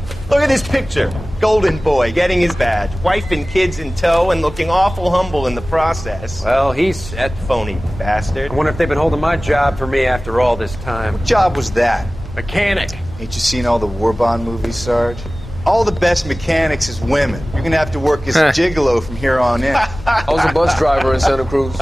Look at this picture. Golden boy getting his badge, wife and kids in tow, and looking awful humble in the process. Well, he's that phony bastard. I wonder if they've been holding my job for me after all this time. What job was that? Mechanic. Ain't you seen all the war bond movies, Sarge? All the best mechanics is women. You're gonna have to work as a gigolo from here on in. I was a bus driver in Santa Cruz.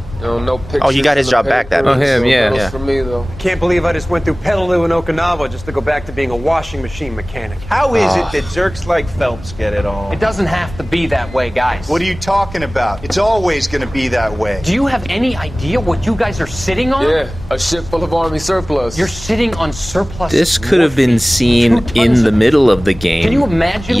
No, no pictures. Oh, you got his job back, that papers. Oh, him, no yeah. medals Yeah. For me though. I can't believe I just went through Peleliu and Okinawa just to go back to being a washing machine mechanic. How is it ah. that jerks like Phelps get it all? It doesn't have to be that way, guys. What are you talking about? It's always gonna be that way. Do you have any idea what you guys are sitting on? Yeah, a ship full of army surplus. You're sitting on surplus. This could have been seen in the middle of the game. Can you imagine what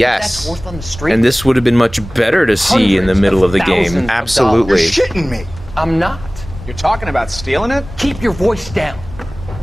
Yes. that's worth on the street? And this would have been much better to see in the middle of the game. Absolutely. dollars. You're shitting me. I'm not. You're talking about stealing it? Keep your voice down.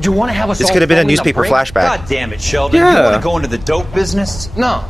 Do you want to have us This could have been a thrown in the newspaper brink? flashback. God damn it, Sheldon. Yeah. You want to go into the dope business? No.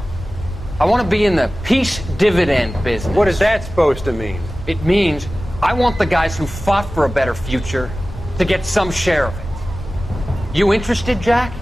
I want to be in the peace dividend business. What is that supposed to mean? It means I want the guys who fought for a better future to get some share of it. You interested, Jack?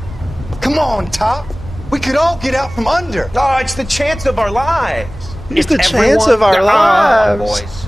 Come on, Top. We could all get out from under. Oh, it's the chance of our lives. It's the chance of our Ah, lives.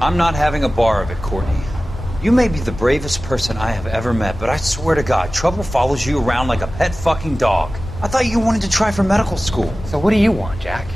I'm not having a bar of it, Courtney. You may be the bravest person I have ever met, but I swear to God, trouble follows you around like a pet fucking dog. I thought you wanted to try for medical school. So what do you want, Jack?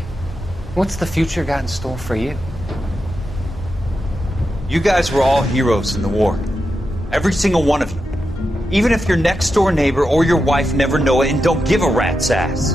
What's the future got in store for you? You guys were all heroes in the war. Every single one of you. Even if your next door neighbor or your wife never know it and don't give a rat's ass.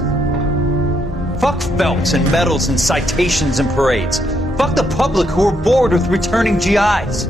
Fuck belts and medals and citations and parades. Fuck the public who are bored with returning GIs.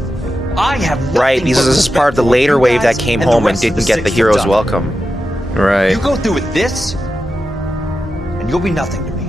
I have nothing Right, because this is part of the later wave that came and home and didn't get the hero's Battalion. welcome. Right. You go through with this, and you'll be nothing to me.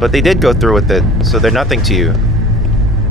But they did go through with it, so they're nothing to you.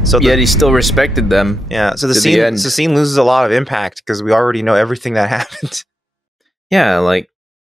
So the, Yet he still respected them. yeah, so the to the scene the scene loses a lot of impact because we already know everything that happened. Yeah, like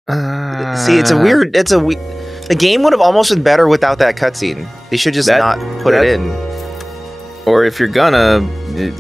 uh, See, it's a weird. It's a we. The game would have almost been better without that cutscene. They should just That- not put that- it in. Or if you're gonna, it-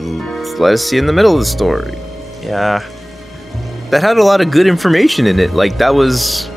let us see in the middle of the story. Yeah. That had a lot of good information in it. Like that was.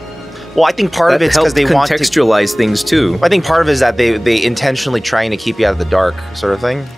Well, I think part of it's because they want to contextualize things too. I think part of it is that they they intentionally trying to keep you out of the dark, sort of thing.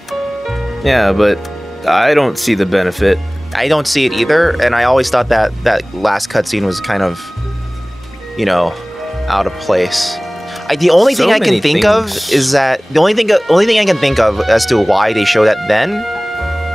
Yeah, but I don't see the benefit. I don't see it either, and I always thought that that last cutscene was kind of, you know, out of place. I, the only So thing I can think things. of is that the only thing only thing I can think of as to why they show that then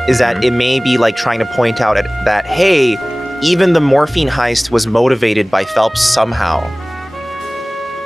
is that Mm-hmm. it may be like trying to point out at, that hey, even the morphine heist was motivated by Phelps somehow.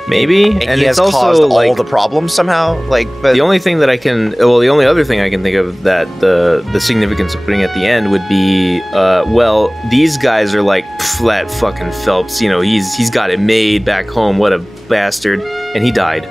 Maybe, and, and he it's has also caused all the problems somehow. Like, but the only thing that I can, well, the only other thing I can think of that the the significance of putting at the end would be, uh, well, these guys are like flat fucking Phelps. You know, he's he's got it made back home. What a bastard, and he died.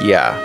Yeah.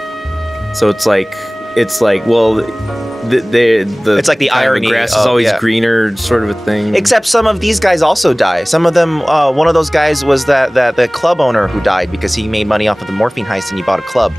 So it's like it's like well, the the, the It's like the irony grass is always yeah. greener, sort of a thing. Except some of these guys also die. Some of them, uh, one of those guys was that that the club owner who died because he made money off of the morphine heist and he bought a club.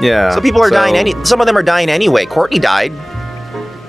yeah. so people are dying any. Some of them are dying anyway. Courtney died.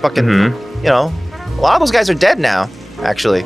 Fucking, Mm-hmm. you know, a lot of those guys are dead now. Actually,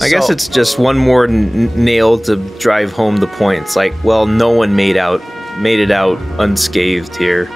I guess it's just one more n- nail to drive home the points. Like, well, no one made out made it out unscathed here.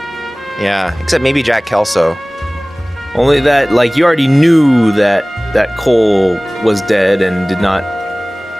Yeah, except maybe Jack Kelso. Only that, like, you already knew that that Cole was dead and did not.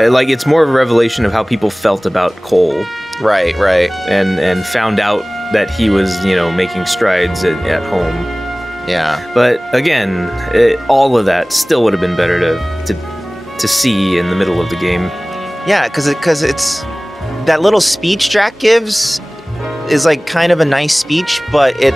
uh, Like, it's more of a revelation of how people felt about Cole. Right, right. And and found out that he was, you know, making strides at, at home. Yeah. But again, it, all of that still would have been better to to to see in the middle of the game. Yeah, because because it's that little speech Jack gives is like kind of a nice speech, but it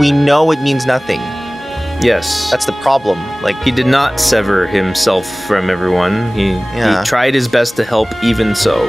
we- know it means nothing. Yes. That's the problem. Like he did not sever himself from everyone. He Yeah. he tried his best to help even so.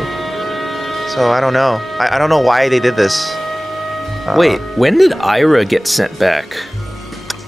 So I don't know. I, I don't know why they did this. Uh, Wait, when did Ira get sent back?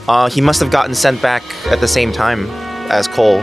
Uh, he must have gotten sent back at the same time as Cole.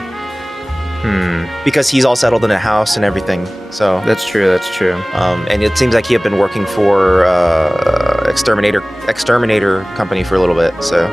Hmm. Because he's all settled in a house and everything. So that's true. That's true. Um, and it seems like he had been working for uh, exterminator exterminator company for a little bit. So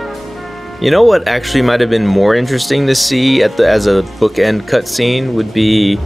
You know what actually might have been more interesting to see at the as a bookend cutscene would be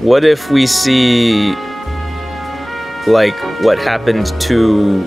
what if we see like what happened to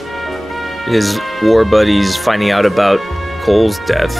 his war buddies finding out about Cole's death.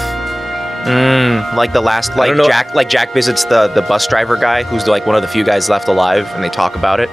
Mm, like the last, like Jack, like Jack visits the the bus driver guy, who's like one of the few guys left alive, and they talk about it.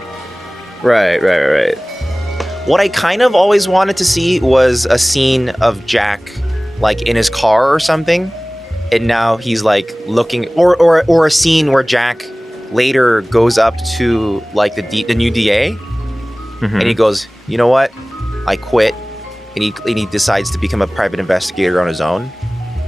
Right, right, right. What I kind of always wanted to see was a scene of Jack, like in his car or something, and now he's like looking, or or or a scene where Jack later goes up to like the D, the new DA, and he goes, you know what, I quit, and he and he decides to become a private investigator on his own,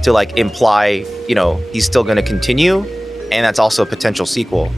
to like imply, you know, he's still going to continue, and that's also a potential sequel.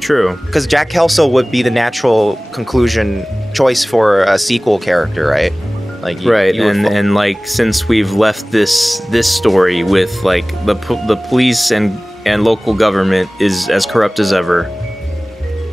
True. Because Jack Kelso would be the natural conclusion choice for a sequel character, right? Like you- right you and fo- and like since we've left this this story with like the po- the police and and local government is as corrupt as ever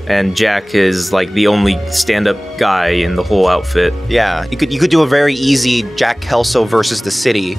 and jack is like the only stand-up guy in the whole outfit yeah, you could you could do a very easy Jack Kelso versus the city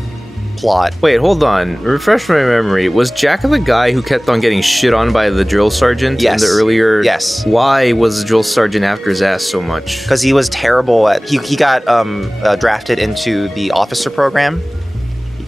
plot. wait hold on. Refresh my memory. Was jack the guy who kept on getting shit on by the drill sergeant Yes. in the earlier? Yes. why was the drill sergeant after his ass so much? Because he was terrible at he, he got um, uh, drafted into the officer program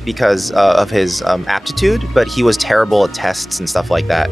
because uh, of his um, aptitude but he was terrible at tests and stuff like that.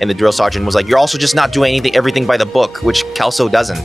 And the drill sergeant was like you're also just not doing anything everything by the book which kelso doesn't.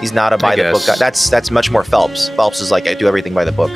He's not a by the book guy. That's that's much more phelps. Phelps is like i do everything by the book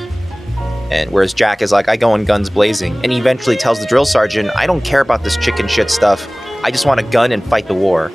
and whereas jack is like i go in guns blazing and he eventually tells the drill sergeant i don't care about this chicken shit stuff i just want a gun and fight the war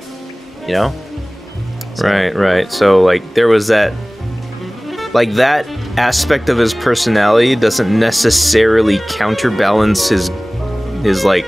you know Right, right. So like there was that like that aspect of his personality doesn't necessarily counterbalance his his like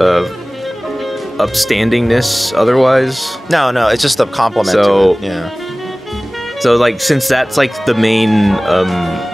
uh upstandingness otherwise. no no it's just a compliment So- to it. yeah So like since that's like the main um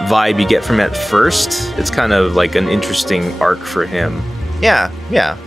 vibe you get from at first, it's kind of like an interesting arc for him. Yeah, yeah.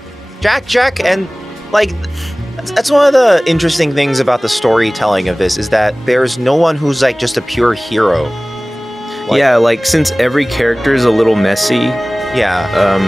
Jack, Jack, and like that's, one of the interesting things about the storytelling of this is that there's no one who's like just a pure hero. yeah, like since every character is a little messy, yeah, um,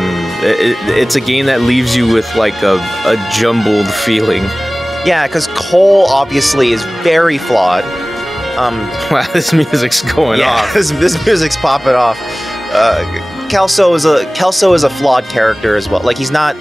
it- it's a game that leaves you with like a, a jumbled feeling. Yeah, because Cole obviously is very flawed. Um, wow, this music's going yeah, off. This, this music's popping off. Uh, Kelso is a Kelso is a flawed character as well. Like he's not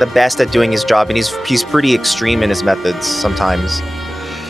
the best at doing his job, and he's he's pretty extreme in his methods sometimes.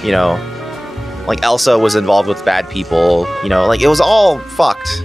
You know, like Elsa was involved with bad people. You know, like it was all fucked.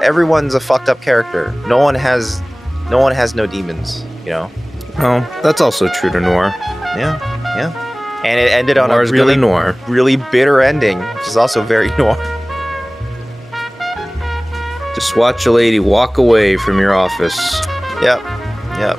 Everyone's a fucked up character. No one has, no one has no demons. You know. Oh, that's also true to Noir. Yeah, yeah. And it ended on Noir's a really Noir. really bitter ending, which is also very noir. Just watch a lady walk away from your office. Yep, yep.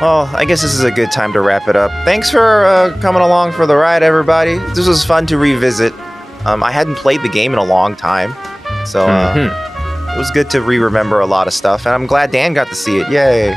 Well, I guess this is a good time to wrap it up. Thanks for uh, coming along for the ride, everybody. This was fun to revisit. Um, I hadn't played the game in a long time, so uh, Mhm. it was good to re-remember a lot of stuff. And I'm glad Dan got to see it. Yay!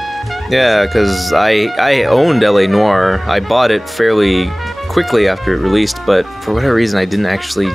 Yeah, because I I owned LA Noir. I bought it fairly quickly after it released, but for whatever reason, I didn't actually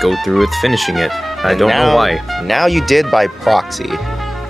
go through with finishing it. I don't now- know why. Now you did by proxy.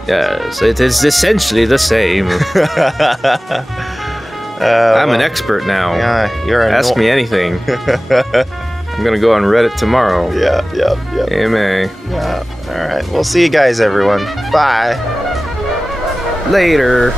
Yes, it is essentially the same. I'm an expert now. Uh, Yeah, you're an Ask no- me anything. I'm gonna go on Reddit tomorrow. Yeah, yeah, yeah. AMA. Yeah. All right. We'll see you guys, everyone. Bye. Later.